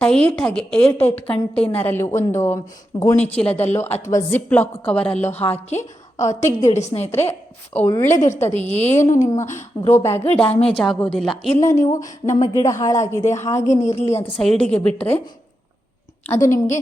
ಟೈಟಾಗಿ ಏರ್ ಟೈಟ್ ಕಂಟೈನರಲ್ಲಿ ಒಂದು ಗೋಣಿ ಚೀಲದಲ್ಲೋ ಅಥವಾ ಜಿಪ್ ಲಾಕ್ ಕವರಲ್ಲೋ ಹಾಕಿ ತೆಗ್ದಿಡಿ ಸ್ನೇಹಿತರೆ ಒಳ್ಳೆದಿರ್ತದೆ. ಏನು ನಿಮ್ಮ ಗ್ರೋ ಬ್ಯಾಗ್ ಡ್ಯಾಮೇಜ್ ಆಗೋದಿಲ್ಲ. ಇಲ್ಲ ನೀವು ನಮ್ಮ ಗಿಡ ಹಾಳಾಗಿದೆ ಹಾಗೇನಿರಲಿ ಅಂತ ಸೈಡಿಗೆ ಬಿಟ್ಟರೆ ಅದು ನಿಮಗೆ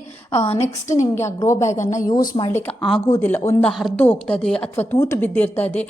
ನೆಕ್ಸ್ಟ್ ನಿಮಗೆ ಆ ಗ್ರೋ ಬ್ಯಾಗನ್ನು ಯೂಸ್ ಮಾಡಲಿಕ್ಕೆ ಆಗೋದಿಲ್ಲ ಒಂದು ಹರಿದು ಹೋಗ್ತದೆ ಅಥವಾ ತೂತು ಬಿದ್ದಿರ್ತದೆ,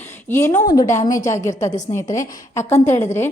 ಏನೋ ಒಂದು ಡ್ಯಾಮೇಜ್ ಆಗಿರ್ತದೆ ಸ್ನೇಹಿತರೆ. ಯಾಕಂತ ಹೇಳಿದರೆ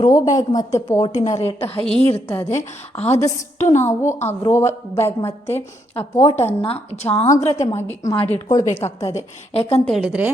ಗ್ರೋ ಬ್ಯಾಗ್ ಮತ್ತು ಪಾಟಿನ ರೇಟ್ ಹೈ ಇರ್ತದೆ. ಆದಷ್ಟು ನಾವು ಆ ಗ್ರೋ ಬ್ಯಾಗ್ ಮತ್ತು ಆ ಪಾಟನ್ನು ಜಾಗ್ರತೆ ಮಾಡಿ, ಮಾಡಿಟ್ಕೊಳ್ಬೇಕಾಗ್ತದೆ. ಯಾಕಂತ ಹೇಳಿದರೆ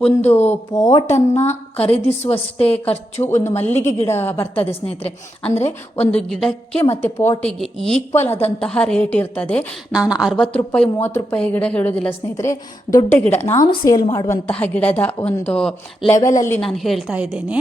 ಒಂದು ಪಾಟನ್ನು ಖರೀದಿಸುವಷ್ಟೇ ಖರ್ಚು ಒಂದು ಮಲ್ಲಿಗೆ ಗಿಡ ಬರ್ತದೆ ಸ್ನೇಹಿತರೆ. ಅಂದರೆ ಒಂದು ಗಿಡಕ್ಕೆ ಮತ್ತು ಪಾಟಿಗೆ ಈಕ್ವಲ್ ಆದಂತಹ ರೇಟ್ ಇರ್ತದೆ. ನಾನು ಅರವತ್ತು ರೂಪಾಯಿ, ಮೂವತ್ತು ರೂಪಾಯಿ ಗಿಡ ಹೇಳೋದಿಲ್ಲ ಸ್ನೇಹಿತರೆ. ದೊಡ್ಡ ಗಿಡ, ನಾನು ಸೇಲ್ ಮಾಡುವಂತಹ ಗಿಡದ ಒಂದು ಲೆವೆಲಲ್ಲಿ ನಾನು ಹೇಳ್ತಾ ಇದ್ದೇನೆ.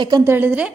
ಯಾಕಂತ ಹೇಳಿದರೆ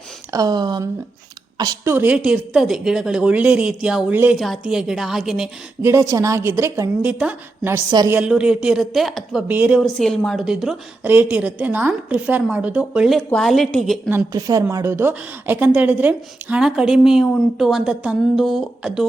ಅಷ್ಟು ರೇಟ್ ಇರ್ತದೆ. ಗಿಡಗಳಿಗೆ ಒಳ್ಳೆ ರೀತಿಯ, ಒಳ್ಳೆ ಜಾತಿಯ ಗಿಡ. ಹಾಗೆಯೇ ಗಿಡ ಚೆನ್ನಾಗಿದ್ದರೆ ಖಂಡಿತ ನರ್ಸರಿಯಲ್ಲೂ ರೇಟ್ ಇರುತ್ತೆ, ಅಥವಾ ಬೇರೆಯವರು ಸೇಲ್ ಮಾಡೋದಿದ್ರು ರೇಟ್ ಇರುತ್ತೆ. ನಾನು ಪ್ರಿಫರ್ ಮಾಡೋದು ಒಳ್ಳೆ ಕ್ವಾಲಿಟಿಗೆ ನಾನು ಪ್ರಿಫರ್ ಮಾಡೋದು. ಯಾಕಂತ ಹೇಳಿದರೆ ಹಣ ಕಡಿಮೆ ಉಂಟು ಅಂತ ತಂದು ಅದು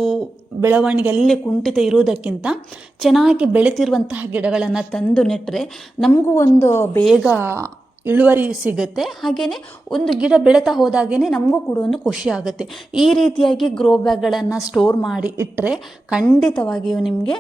ಬೆಳವಣಿಗೆ ಅಲ್ಲೇ ಕುಂಠಿತ ಇರುವುದಕ್ಕಿಂತ ಚೆನ್ನಾಗಿ ಬೆಳೆತಿರುವಂತಹ ಗಿಡಗಳನ್ನು ತಂದು ನೆಟ್ಟರೆ ನಮಗೂ ಒಂದು ಬೇಗ ಇಳುವರಿ ಸಿಗುತ್ತೆ. ಹಾಗೆಯೇ ಒಂದು ಗಿಡ ಬೆಳೀತಾ ಹೋದಾಗೇ ನಮಗೂ ಕೂಡ ಒಂದು ಖುಷಿ ಆಗುತ್ತೆ. ಈ ರೀತಿಯಾಗಿ ಗ್ರೋ ಬ್ಯಾಗ್ಗಳನ್ನು ಸ್ಟೋರ್ ಮಾಡಿ ಇಟ್ಟರೆ ಖಂಡಿತವಾಗಿಯೂ ನಿಮಗೆ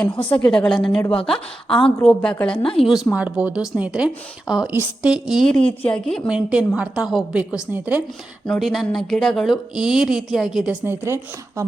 ಏನು ಹೊಸ ಗಿಡಗಳನ್ನು ನೆಡುವಾಗ ಆ ಗ್ರೋ ಬ್ಯಾಗ್ಗಳನ್ನು ಯೂಸ್ ಮಾಡ್ಬೋದು ಸ್ನೇಹಿತರೆ. ಇಷ್ಟೇ ಈ ರೀತಿಯಾಗಿ ಮೇಂಟೈನ್ ಮಾಡ್ತಾ ಹೋಗಬೇಕು ಸ್ನೇಹಿತರೆ. ನೋಡಿ, ನನ್ನ ಗಿಡಗಳು ಈ ರೀತಿಯಾಗಿದೆ ಸ್ನೇಹಿತರೆ.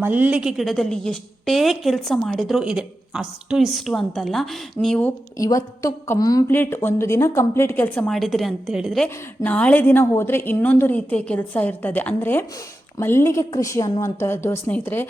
ಮಲ್ಲಿಗೆ ಗಿಡದಲ್ಲಿ ಎಷ್ಟೇ ಕೆಲಸ ಮಾಡಿದರೂ ಇದೆ. ಅಷ್ಟು ಇಷ್ಟು ಅಂತಲ್ಲ, ನೀವು ಇವತ್ತು ಕಂಪ್ಲೀಟ್ ಒಂದು ದಿನ ಕಂಪ್ಲೀಟ್ ಕೆಲಸ ಮಾಡಿದ್ರಿ ಅಂತ ಹೇಳಿದರೆ, ನಾಳೆ ದಿನ ಹೋದರೆ ಇನ್ನೊಂದು ರೀತಿಯ ಕೆಲಸ ಇರ್ತದೆ. ಅಂದರೆ, ಮಲ್ಲಿಗೆ ಕೃಷಿ ಅನ್ನುವಂಥದ್ದು ಸ್ನೇಹಿತರೆ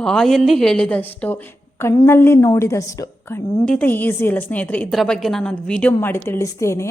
ಬಾಯಲ್ಲಿ ಹೇಳಿದಷ್ಟು ಕಣ್ಣಲ್ಲಿ ನೋಡಿದಷ್ಟು ಖಂಡಿತ ಈಸಿ ಇಲ್ಲ ಸ್ನೇಹಿತರೆ. ಇದರ ಬಗ್ಗೆ ನಾನು ಒಂದು ವಿಡಿಯೋ ಮಾಡಿ ತಿಳಿಸ್ತೇನೆ.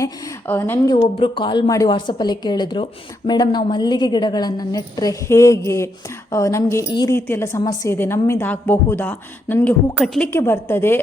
ನನಗೆ ಒಬ್ಬರು ಕಾಲ್ ಮಾಡಿ ವಾಟ್ಸಪ್ಪಲ್ಲಿ ಕೇಳಿದ್ರು ಮೇಡಮ್ ನಾವು ಮಲ್ಲಿಗೆ ಗಿಡಗಳನ್ನು ನೆಟ್ಟರೆ ಹೇಗೆ? ನಮಗೆ ಈ ರೀತಿಯೆಲ್ಲ ಸಮಸ್ಯೆ ಇದೆ, ನಮ್ಮಿಂದ ಆಗಬಹುದಾ? ನನಗೆ ಹೂ ಕಟ್ಟಲಿಕ್ಕೆ ಬರ್ತದೆ,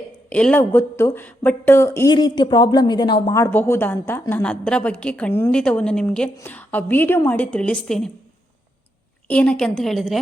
ಎಲ್ಲ ಗೊತ್ತು, ಬಟ್ ಈ ರೀತಿಯ ಪ್ರಾಬ್ಲಮ್ ಇದೆ, ನಾವು ಮಾಡಬಹುದಾ? ಅಂತ ನಾನು ಅದರ ಬಗ್ಗೆ ಖಂಡಿತ ಒಂದು ನಿಮಗೆ ವಿಡಿಯೋ ಮಾಡಿ ತಿಳಿಸ್ತೇನೆ. ಏನಕ್ಕೆ ಅಂತ ಹೇಳಿದರೆ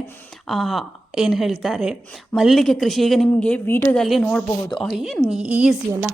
ಏನು ಹೇಳ್ತಾರೆ, ಮಲ್ಲಿಗೆ ಕೃಷಿ, ಈಗ ನಿಮಗೆ ವಿಡಿಯೋದಲ್ಲಿ ನೋಡಬಹುದು. ಏನು ಈಸಿ ಅಲ್ಲ.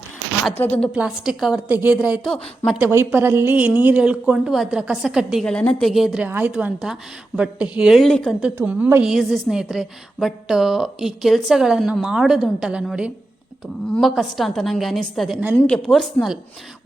ಅದರದ್ದೊಂದು ಪ್ಲಾಸ್ಟಿಕ್ ಕವರ್ ತೆಗೆದ್ರೆ ಆಯಿತು, ಮತ್ತು ವೈಪರಲ್ಲಿ ನೀರು ಎಳ್ಕೊಂಡು ಅದರ ಕಸಕಡ್ಡಿಗಳನ್ನು ತೆಗೆದ್ರೆ ಆಯಿತು ಅಂತ. ಬಟ್ ಹೇಳಲಿಕ್ಕಂತೂ ತುಂಬ ಈಸಿ ಸ್ನೇಹಿತರೆ. ಬಟ್ ಈ ಕೆಲಸಗಳನ್ನು ಮಾಡೋದುಂಟಲ್ಲ ನೋಡಿ. ತುಂಬ ಕಷ್ಟ ಅಂತ ನನಗೆ ಅನಿಸ್ತದೆ ನನಗೆ ಪರ್ಸ್ನಲ್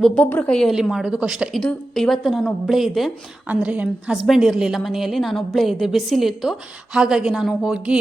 ಒಬ್ಬೊಬ್ಬರ ಕೈಯಲ್ಲಿ ಮಾಡೋದು ಕಷ್ಟ. ಇದು ಇವತ್ತು ನಾನು ಒಬ್ಬಳೇ ಇದೆ. ಅಂದರೆ ಹಸ್ಬೆಂಡ್ ಇರಲಿಲ್ಲ ಮನೆಯಲ್ಲಿ, ನಾನು ಒಬ್ಬಳೇ ಇದೆ. ಬಿಸಿಲಿತ್ತು. ಹಾಗಾಗಿ ನಾನು ಹೋಗಿ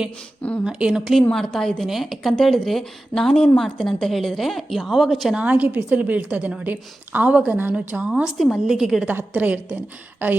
ಏನು ಕ್ಲೀನ್ ಮಾಡ್ತಾ ಇದ್ದೇನೆ. ಯಾಕಂತ ಹೇಳಿದರೆ, ನಾನೇನು ಮಾಡ್ತೇನೆ ಅಂತ ಹೇಳಿದರೆ, ಯಾವಾಗ ಚೆನ್ನಾಗಿ ಬಿಸಿಲು ಬೀಳ್ತದೆ ನೋಡಿ, ಆವಾಗ ನಾನು ಜಾಸ್ತಿ ಮಲ್ಲಿಗೆ ಗಿಡದ ಹತ್ತಿರ ಇರ್ತೇನೆ.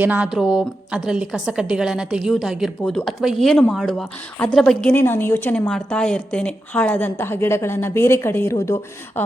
ಏನಾದರೂ ಅದರಲ್ಲಿ ಕಸಕಡ್ಡಿಗಳನ್ನು ತೆಗೆಯುವುದಾಗಿರ್ಬೋದು, ಅಥವಾ ಏನು ಮಾಡುವ, ಅದರ ಬಗ್ಗೆನೇ ನಾನು ಯೋಚನೆ ಮಾಡ್ತಾ ಇರ್ತೇನೆ. ಹಾಳಾದಂತಹ ಗಿಡಗಳನ್ನು ಬೇರೆ ಕಡೆ ಇರೋದು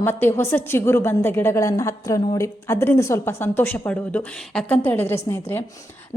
ಮತ್ತು ಹೊಸ ಚಿಗುರು ಬಂದ ಗಿಡಗಳನ್ನು ಹತ್ರ ನೋಡಿ ಅದರಿಂದ ಸ್ವಲ್ಪ ಸಂತೋಷ ಪಡುವುದು. ಯಾಕಂತ ಹೇಳಿದರೆ ಸ್ನೇಹಿತರೆ,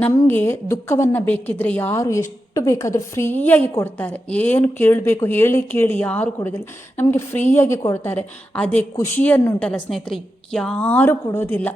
ನಮಗೆ ದುಃಖವನ್ನು ಬೇಕಿದ್ದರೆ ಯಾರು ಎಷ್ಟು ಬೇಕಾದರೂ ಫ್ರೀಯಾಗಿ ಕೊಡ್ತಾರೆ. ಏನು ಕೇಳಬೇಕು ಹೇಳಿ ಕೇಳಿ ಯಾರು ಕೊಡೋದಿಲ್ಲ. ನಮಗೆ ಫ್ರೀಯಾಗಿ ಕೊಡ್ತಾರೆ. ಅದೇ ಖುಷಿಯನ್ನುಂಟಲ್ಲ ಸ್ನೇಹಿತರೆ, ಯಾರು ಕೊಡೋದಿಲ್ಲ.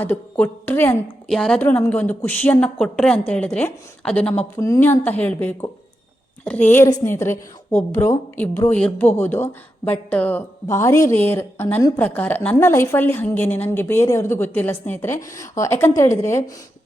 ಅದು ಕೊಟ್ಟರೆ ಅಂತ ಯಾರಾದರೂ ನಮಗೆ ಒಂದು ಖುಷಿಯನ್ನು ಕೊಟ್ಟರೆ ಅಂತ ಹೇಳಿದ್ರೆ ಅದು ನಮ್ಮ ಪುಣ್ಯ ಅಂತ ಹೇಳಬೇಕು. ರೇರ್ ಸ್ನೇಹಿತರೆ ಒಬ್ಬರು ಇಬ್ಬರು ಇರಬಹುದು ಬಟ್ ಭಾರಿ ರೇರ್ ನನ್ನ ಪ್ರಕಾರ, ನನ್ನ ಲೈಫಲ್ಲಿ ಹಾಗೇನೆ, ನನಗೆ ಬೇರೆಯವ್ರದ್ದು ಗೊತ್ತಿಲ್ಲ ಸ್ನೇಹಿತರೆ. ಯಾಕಂತ ಹೇಳಿದರೆ,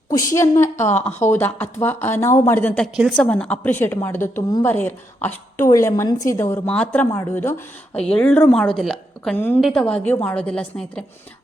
ಖುಷಿಯನ್ನು ಹೌದಾ, ಅಥವಾ ನಾವು ಮಾಡಿದಂಥ ಕೆಲಸವನ್ನು ಅಪ್ರಿಷಿಯೇಟ್ ಮಾಡೋದು ತುಂಬ ರೇರ್ ಅಷ್ಟು ಒಳ್ಳೆ ಮನಸ್ಸಿದ್ದವರು ಮಾತ್ರ ಮಾಡುವುದು ಎಲ್ಲರೂ ಮಾಡೋದಿಲ್ಲ. ಖಂಡಿತವಾಗಿಯೂ ಮಾಡೋದಿಲ್ಲ ಸ್ನೇಹಿತರೆ.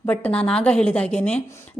ಬಟ್ ನಾನು ಆಗ ಹೇಳಿದಾಗೇನೆ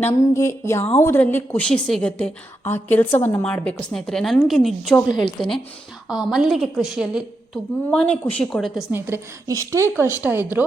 ನಮಗೆ ಯಾವುದರಲ್ಲಿ ಖುಷಿ ಸಿಗುತ್ತೆ ಆ ಕೆಲಸವನ್ನು ಮಾಡಬೇಕು ಸ್ನೇಹಿತರೆ. ನನಗೆ ನಿಜವಾಗ್ಲೂ ಹೇಳ್ತೇನೆ ಮಲ್ಲಿಗೆ ಕೃಷಿಯಲ್ಲಿ ತುಂಬಾ ಖುಷಿ ಕೊಡುತ್ತೆ ಸ್ನೇಹಿತರೆ. ಇಷ್ಟೇ ಕಷ್ಟ ಇದ್ದರೂ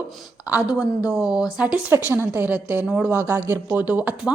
ಅದು ಒಂದು ಸ್ಯಾಟಿಸ್ಫ್ಯಾಕ್ಷನ್ ಅಂತ ಇರುತ್ತೆ. ನೋಡುವಾಗ ಆಗಿರ್ಬೋದು ಅಥವಾ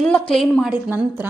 ಎಲ್ಲ ಕ್ಲೀನ್ ಮಾಡಿದ ನಂತರ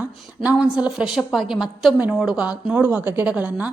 ನಾವು ಒಂದು ಸಲ ಫ್ರೆಶ್ ಅಪ್ ಆಗಿ ಮತ್ತೊಮ್ಮೆ ನೋಡುವಾಗ ನೋಡುವಾಗ ಗಿಡಗಳನ್ನು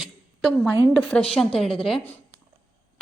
ಎಷ್ಟು ಮೈಂಡ್ ಫ್ರೆಶ್ ಅಂತ ಹೇಳಿದರೆ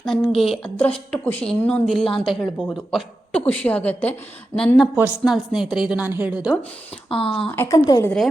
ನನಗೆ ಅದರಷ್ಟು ಖುಷಿ ಇನ್ನೊಂದಿಲ್ಲ ಅಂತ ಹೇಳಬಹುದು. ಅಷ್ಟು ಖುಷಿ ಆಗುತ್ತೆ. ನನ್ನ ಪರ್ಸ್ನಲ್ ಸ್ನೇಹಿತರೆ, ಇದು ನಾನು ಹೇಳೋದು. ಯಾಕಂತ ಹೇಳಿದ್ರೆ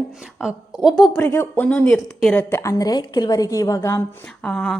ಒಬ್ಬೊಬ್ಬರಿಗೆ ಒಂದೊಂದು ಇರ್, ಇರುತ್ತೆ. ಅಂದರೆ, ಕೆಲವರಿಗೆ ಇವಾಗ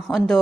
ಒಂದು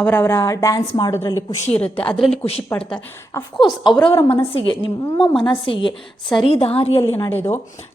ಅವರವರ ಡ್ಯಾನ್ಸ್ ಮಾಡೋದ್ರಲ್ಲಿ ಖುಷಿ ಇರುತ್ತೆ, ಅದರಲ್ಲಿ ಖುಷಿ ಪಡ್ತಾರೆ. ಅಫ್ಕೋರ್ಸ್ ಅವರವರ ಮನಸ್ಸಿಗೆ, ನಿಮ್ಮ ಮನಸ್ಸಿಗೆ ಸರಿ ದಾರಿಯಲ್ಲಿ ನಡೆದು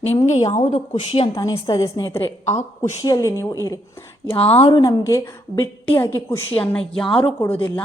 ನಿಮಗೆ ಯಾವುದು ಖುಷಿ ಅಂತ ಅನಿಸ್ತದೆ ಸ್ನೇಹಿತರೆ, ಆ ಖುಷಿಯಲ್ಲಿ ನೀವು ಇರಿ. ಯಾರು ನಮಗೆ ಬಿಟ್ಟಿಯಾಗಿ ಖುಷಿಯನ್ನು ಯಾರೂ ಕೊಡೋದಿಲ್ಲ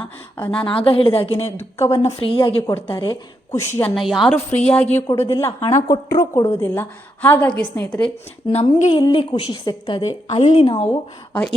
ನಾನು ಆಗ ಹೇಳಿದಾಗೇ ದುಃಖವನ್ನು ಫ್ರೀಯಾಗಿ ಕೊಡ್ತಾರೆ, ಖುಷಿಯನ್ನು ಯಾರು ಫ್ರೀಯಾಗಿಯೂ ಕೊಡೋದಿಲ್ಲ ಹಣ ಕೊಟ್ಟರೂ ಕೊಡೋದಿಲ್ಲ ಹಾಗಾಗಿ ಸ್ನೇಹಿತರೆ, ನಮಗೆ ಎಲ್ಲಿ ಖುಷಿ ಸಿಗ್ತದೆ, ಅಲ್ಲಿ ನಾವು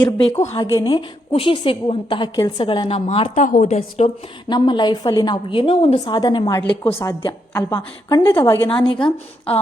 ಇರಬೇಕು. ಹಾಗೆಯೇ ಖುಷಿ ಸಿಗುವಂತಹ ಕೆಲಸಗಳನ್ನು ಮಾಡ್ತಾ ಹೋದಷ್ಟು ನಮ್ಮ ಲೈಫಲ್ಲಿ ನಾವು ಏನೋ ಒಂದು ಸಾಧನೆ ಮಾಡಲಿಕ್ಕೂ ಸಾಧ್ಯ ಅಲ್ವಾ? ಖಂಡಿತವಾಗಿ ನಾನೀಗ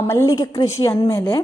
ಮಲ್ಲಿಗೆ ಕೃಷಿ ಅಂದಮೇಲೆ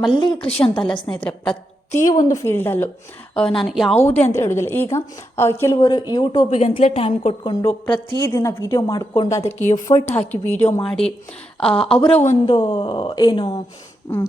ಮಲ್ಲಿಗೆ ಕೃಷಿ ಅಂತಲ್ಲ ಸ್ನೇಹಿತರೆ ಪ್ರತಿಯೊಂದು ಫೀಲ್ಡಲ್ಲೂ ಆ, ನಾನು ಯಾವುದೇ ಅಂತ ಹೇಳೋದಿಲ್ಲ. ಈಗ ಕೆಲವರು ಯೂಟ್ಯೂಬಿಗೆ ಅಂತಲೇ ಟೈಮ್ ಕೊಟ್ಕೊಂಡು ಪ್ರತಿದಿನ ವಿಡಿಯೋ ಮಾಡಿಕೊಂಡು ಅದಕ್ಕೆ ಎಫರ್ಟ್ ಹಾಕಿ ವೀಡಿಯೋ ಮಾಡಿ ಅವರ ಒಂದು ಏನು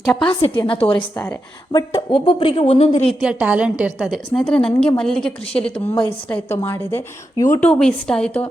ಕೆಪಾಸಿಟಿಯನ್ನು ತೋರಿಸ್ತಾರೆ. ಬಟ್ ಒಬ್ಬೊಬ್ಬರಿಗೆ ಒಂದೊಂದು ರೀತಿಯ ಟ್ಯಾಲೆಂಟ್ ಇರ್ತದೆ. ಸ್ನೇಹಿತರೆ ನನಗೆ ಮಲ್ಲಿಗೆ ಕೃಷಿಯಲ್ಲಿ ತುಂಬ ಇಷ್ಟ ಆಯಿತು ಮಾಡಿದೆ. ಯೂಟ್ಯೂಬ್ ಇಷ್ಟ ಆಯಿತು.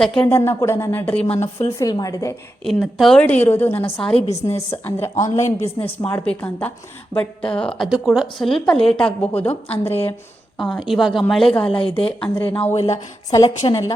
ಸೆಕೆಂಡನ್ನು ಕೂಡ ನನ್ನ ಡ್ರೀಮನ್ನು ಫುಲ್ಫಿಲ್ ಮಾಡಿದೆ. ಇನ್ನು ಥರ್ಡ್ ಇರೋದು ನನ್ನ ಸಾರಿ ಬಿಸ್ನೆಸ್ ಅಂದರೆ ಆನ್ಲೈನ್ ಬಿಸ್ನೆಸ್ ಮಾಡಬೇಕಂತ. ಬಟ್ ಅದು ಕೂಡ ಸ್ವಲ್ಪ ಲೇಟ್ ಆಗಬಹುದು. ಅಂದರೆ ಇವಾಗ ಮಳೆಗಾಲ ಇದೆ. ಅಂದರೆ ನಾವು ಎಲ್ಲ ಸೆಲೆಕ್ಷನ್ ಎಲ್ಲ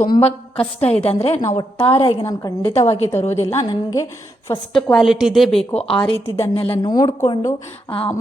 ತುಂಬ ಕಷ್ಟ ಇದೆ. ಅಂದರೆ ನಾವು ಒಟ್ಟಾರೆಯಾಗಿ ನಾನು ಖಂಡಿತವಾಗಿ ತರೋದಿಲ್ಲ. ನನಗೆ ಫಸ್ಟ್ ಕ್ವಾಲಿಟಿದೇ ಬೇಕು. ಆ ರೀತಿದನ್ನೆಲ್ಲ ನೋಡಿಕೊಂಡು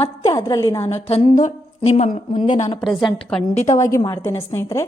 ಮತ್ತೆ ಅದರಲ್ಲಿ ನಾನು ತಂದು ನಿಮ್ಮ ಮುಂದೆ ನಾನು ಪ್ರೆಸೆಂಟ್ ಖಂಡಿತವಾಗಿ ಮಾಡ್ತೇನೆ ಸ್ನೇಹಿತರೆ.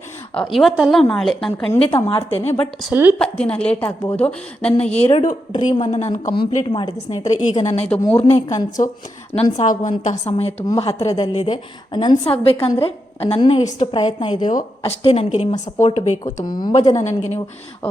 ಇವತ್ತಲ್ಲ ನಾಳೆ ನಾನು ಖಂಡಿತ ಮಾಡ್ತೇನೆ. ಬಟ್ ಸ್ವಲ್ಪ ದಿನ ಲೇಟ್ ಆಗ್ಬೋದು. ನನ್ನ ಎರಡು ಡ್ರೀಮನ್ನು ನಾನು ಕಂಪ್ಲೀಟ್ ಮಾಡಿದೆ ಸ್ನೇಹಿತರೆ. ಈಗ ನನ್ನ ಇದು ಮೂರನೇ ಕನಸು. ನನ್ಸಾಗುವಂತಹ ಸಮಯ ತುಂಬ ಹತ್ತಿರದಲ್ಲಿದೆ ನನ್ಸಾಗಬೇಕಂದ್ರೆ ನನ್ನ ಎಷ್ಟು ಪ್ರಯತ್ನ ಇದೆಯೋ ಅಷ್ಟೇ ನನಗೆ ನಿಮ್ಮ ಸಪೋರ್ಟ್ ಬೇಕು. ತುಂಬ ಜನ ನನಗೆ ನೀವು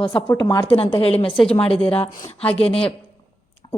ಸಪೋರ್ಟ್ ಮಾಡ್ತೀನಂತ ಹೇಳಿ ಮೆಸೇಜ್ ಮಾಡಿದ್ದೀರಾ? ಹಾಗೆಯೇ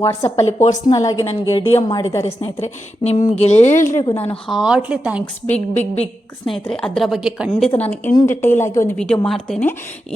ವಾಟ್ಸಪ್ಪಲ್ಲಿ ಪರ್ಸ್ನಲ್ ಆಗಿ ನನಗೆ ಡಿ ಎಂ ಮಾಡಿದ್ದಾರೆ ಸ್ನೇಹಿತರೆ. ನಿಮಗೆಲ್ರಿಗೂ ನಾನು heartly thanks big big big ಸ್ನೇಹಿತರೆ, ಅದರ ಬಗ್ಗೆ ಖಂಡಿತ ನಾನು ಇನ್ ಡಿಟೇಲ್ ಆಗಿ ಒಂದು ವಿಡಿಯೋ ಮಾಡ್ತೇನೆ.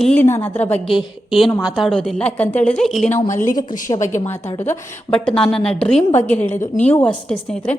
ಇಲ್ಲಿ ನಾನು ಅದರ ಬಗ್ಗೆ ಏನು ಮಾತಾಡೋದಿಲ್ಲ. ಯಾಕಂತೇಳಿದರೆ ಇಲ್ಲಿ ನಾವು ಮಲ್ಲಿಗೆ ಕೃಷಿಯ ಬಗ್ಗೆ ಮಾತಾಡೋದು. ಬಟ್ ನಾನು ನನ್ನ ಡ್ರೀಮ್ ಬಗ್ಗೆ ಹೇಳೋದು. ನೀವು ಅಷ್ಟೇ ಸ್ನೇಹಿತರೆ,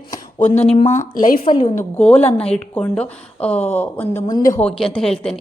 ಒಂದು ನಿಮ್ಮ ಲೈಫಲ್ಲಿ ಒಂದು ಗೋಲನ್ನು ಇಟ್ಕೊಂಡು ಒಂದು ಮುಂದೆ ಹೋಗಿ ಅಂತ ಹೇಳ್ತೇನೆ.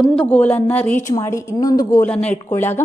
ಒಂದು ಗೋಲನ್ನು ರೀಚ್ ಮಾಡಿ ಇನ್ನೊಂದು ಗೋಲನ್ನು ಇಟ್ಕೊಳ್ಳಾಗ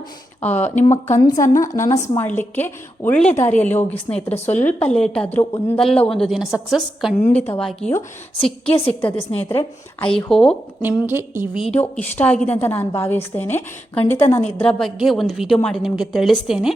ನಿಮ್ಮ ಕನಸನ್ನು ನನಸು ಮಾಡಲಿಕ್ಕೆ ಒಳ್ಳೆ ದಾರಿಯಲ್ಲಿ ಹೋಗಿ ಸ್ನೇಹಿತರೆ, ಸ್ವಲ್ಪ ಲೇಟ್ ಆದರೂ ಒಂದಲ್ಲ ಒಂದು ದಿನ ಸಕ್ಸಸ್ ಖಂಡಿತವಾಗಿಯೂ ಸಿಕ್ಕೇ ಸಿಗ್ತದೆ ಸ್ನೇಹಿತರೆ. ಐ ಹೋಪ್ ನಿಮಗೆ ಈ ವಿಡಿಯೋ ಇಷ್ಟ ಆಗಿದೆ ಅಂತ ನಾನು ಭಾವಿಸ್ತೇನೆ. ಖಂಡಿತ ನಾನು ಇದರ ಬಗ್ಗೆ ಒಂದು ವಿಡಿಯೋ ಮಾಡಿ ನಿಮಗೆ ತಿಳಿಸ್ತೇನೆ.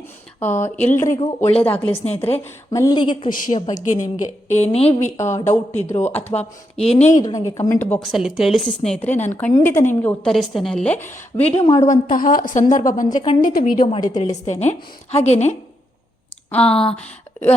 ಎಲ್ರಿಗೂ ಒಳ್ಳೆಯದಾಗಲಿ ಸ್ನೇಹಿತರೆ. ಮಲ್ಲಿಗೆ ಕೃಷಿಯ ಬಗ್ಗೆ ನಿಮಗೆ ಏನೇ ವಿ ಡೌಟ್ ಇದ್ದರೂ ಅಥವಾ ಏನೇ ಇದ್ರು ನನಗೆ ಕಮೆಂಟ್ ಬಾಕ್ಸಲ್ಲಿ ತಿಳಿಸಿ ಸ್ನೇಹಿತರೆ. ನಾನು ಖಂಡಿತ ನಿಮಗೆ ಉತ್ತರಿಸ್ತೇನೆ ಅಲ್ಲೇ. ವಿಡಿಯೋ ಮಾಡುವಂತಹ ಸಂದರ್ಭ ಬಂದರೆ ಖಂಡಿತ ವಿಡಿಯೋ ಮಾಡಿ ತಿಳಿಸ್ತೇನೆ. ಹಾಗೆಯೇ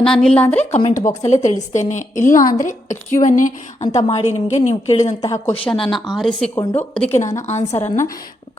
ನಾನಿಲ್ಲ ಅಂದರೆ ಕಮೆಂಟ್ ಬಾಕ್ಸಲ್ಲೇ ತಿಳಿಸ್ತೇನೆ. ಇಲ್ಲ ಅಂದರೆ ಕ್ಯೂ ಎನ್ ಎ ಅಂತ ಮಾಡಿ ನಿಮಗೆ ನೀವು ಕೇಳಿದಂತಹ ಕ್ವಶನನ್ನು ಆರಿಸಿಕೊಂಡು ಅದಕ್ಕೆ ನಾನು ಆನ್ಸರನ್ನು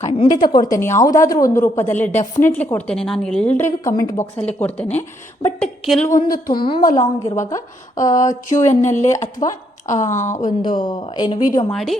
ಖಂಡಿತ ಕೊಡ್ತೇನೆ. ಯಾವುದಾದ್ರೂ ಒಂದು ರೂಪದಲ್ಲಿ ಡೆಫಿನೆಟ್ಲಿ ಕೊಡ್ತೇನೆ. ನಾನು ಎಲ್ರಿಗೂ ಕಮೆಂಟ್ ಬಾಕ್ಸಲ್ಲಿ ಕೊಡ್ತೇನೆ. ಬಟ್ ಕೆಲವೊಂದು ತುಂಬ ಲಾಂಗ್ ಇರುವಾಗ ಕ್ಯೂ ಎನ್ನಲ್ಲೇ ಅಥವಾ ಒಂದು ಏನು ವಿಡಿಯೋ ಮಾಡಿ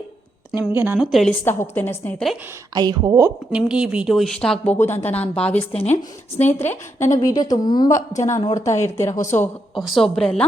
ನಿಮಗೆ ನಾನು ತಿಳಿಸ್ತಾ ಹೋಗ್ತೇನೆ ಸ್ನೇಹಿತರೆ. ಐ ಹೋಪ್ ನಿಮಗೆ ಈ ವಿಡಿಯೋ ಇಷ್ಟ ಆಗಬಹುದು ಅಂತ ನಾನು ಭಾವಿಸ್ತೇನೆ. ಸ್ನೇಹಿತರೆ, ನನ್ನ ವಿಡಿಯೋ ತುಂಬ ಜನ ನೋಡ್ತಾ ಇರ್ತೀರ ಹೊಸ ಹೊಸೊಬ್ಬರೆಲ್ಲ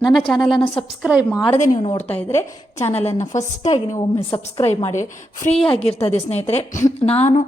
ನನ್ನ ಚಾನಲನ್ನು ಸಬ್ಸ್ಕ್ರೈಬ್ ಮಾಡದೆ ನೀವು ನೋಡ್ತಾ ಇದ್ದರೆ ಚಾನಲನ್ನು ಫಸ್ಟಾಗಿ ನೀವು ಒಮ್ಮೆ ಸಬ್ಸ್ಕ್ರೈಬ್ ಮಾಡಿ. ಫ್ರೀ ಆಗಿರ್ತದೆ ಸ್ನೇಹಿತರೆ. ನಾನು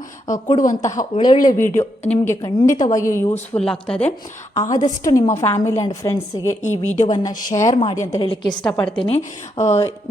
ಕೊಡುವಂತಹ ಒಳ್ಳೊಳ್ಳೆ ವಿಡಿಯೋ ನಿಮಗೆ ಖಂಡಿತವಾಗಿಯೂ ಯೂಸ್ಫುಲ್ ಆಗ್ತದೆ. ಆದಷ್ಟು ನಿಮ್ಮ ಫ್ಯಾಮಿಲಿ ಆ್ಯಂಡ್ ಫ್ರೆಂಡ್ಸಿಗೆ ಈ ವಿಡಿಯೋವನ್ನು ಶೇರ್ ಮಾಡಿ ಅಂತ ಹೇಳಲಿಕ್ಕೆ ಇಷ್ಟಪಡ್ತೀನಿ.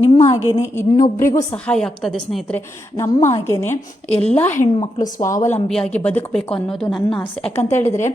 ನಿಮ್ಮ ಹಾಗೆಯೇ ಇನ್ನೊಬ್ಬರಿಗೂ ಸಹಾಯ ಆಗ್ತದೆ ಸ್ನೇಹಿತರೆ. ನಮ್ಮ ಹಾಗೆಯೇ ಎಲ್ಲ ಹೆಣ್ಮಕ್ಳು ಸ್ವಾವಲಂಬಿಯಾಗಿ ಬದುಕಬೇಕು ಅನ್ನೋದು ನನ್ನ ಆಸೆ. ಯಾಕಂತ ಹೇಳಿದರೆ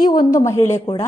ಪ್ರತಿಯೊಂದು ಮಹಿಳೆ ಕೂಡ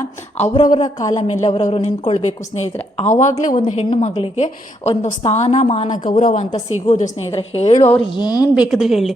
ಅವರವರ ಕಾಲ ಮೇಲೆ ಅವರವರು ನಿಂತ್ಕೊಳ್ಬೇಕು ಸ್ನೇಹಿತರೆ. ಆವಾಗಲೇ ಒಂದು ಹೆಣ್ಣು ಮಗಳಿಗೆ ಒಂದು ಸ್ಥಾನಮಾನ, ಗೌರವ ಅಂತ ಸಿಗೋದು ಸ್ನೇಹಿತರೆ. ಅವ್ರು ಏನು ಬೇಕಿದ್ರೆ ಹೇಳಿ.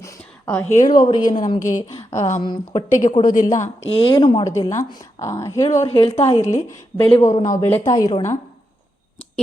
ಹೇಳುವವರು ಏನು ನಮಗೆ ಹೊಟ್ಟೆಗೆ ಕೊಡೋದಿಲ್ಲ, ಏನು ಮಾಡೋದಿಲ್ಲ. ಹೇಳುವವರು ಹೇಳ್ತಾ ಇರಲಿ. ಬೆಳೆಯುವವರು ನಾವು ಬೆಳೀತಾ ಇರೋಣ.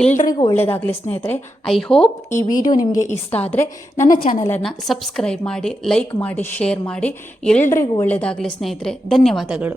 ಎಲ್ರಿಗೂ ಒಳ್ಳೆಯದಾಗಲಿ ಸ್ನೇಹಿತರೆ. ಐ ಹೋಪ್ ಈ ವಿಡಿಯೋ ನಿಮಗೆ ಇಷ್ಟ ಆದರೆ ನನ್ನ ಚಾನಲನ್ನು ಸಬ್ಸ್ಕ್ರೈಬ್ ಮಾಡಿ ಲೈಕ್ ಮಾಡಿ ಶೇರ್ ಮಾಡಿ. ಎಲ್ರಿಗೂ ಒಳ್ಳೆಯದಾಗಲಿ ಸ್ನೇಹಿತರೆ. ಧನ್ಯವಾದಗಳು.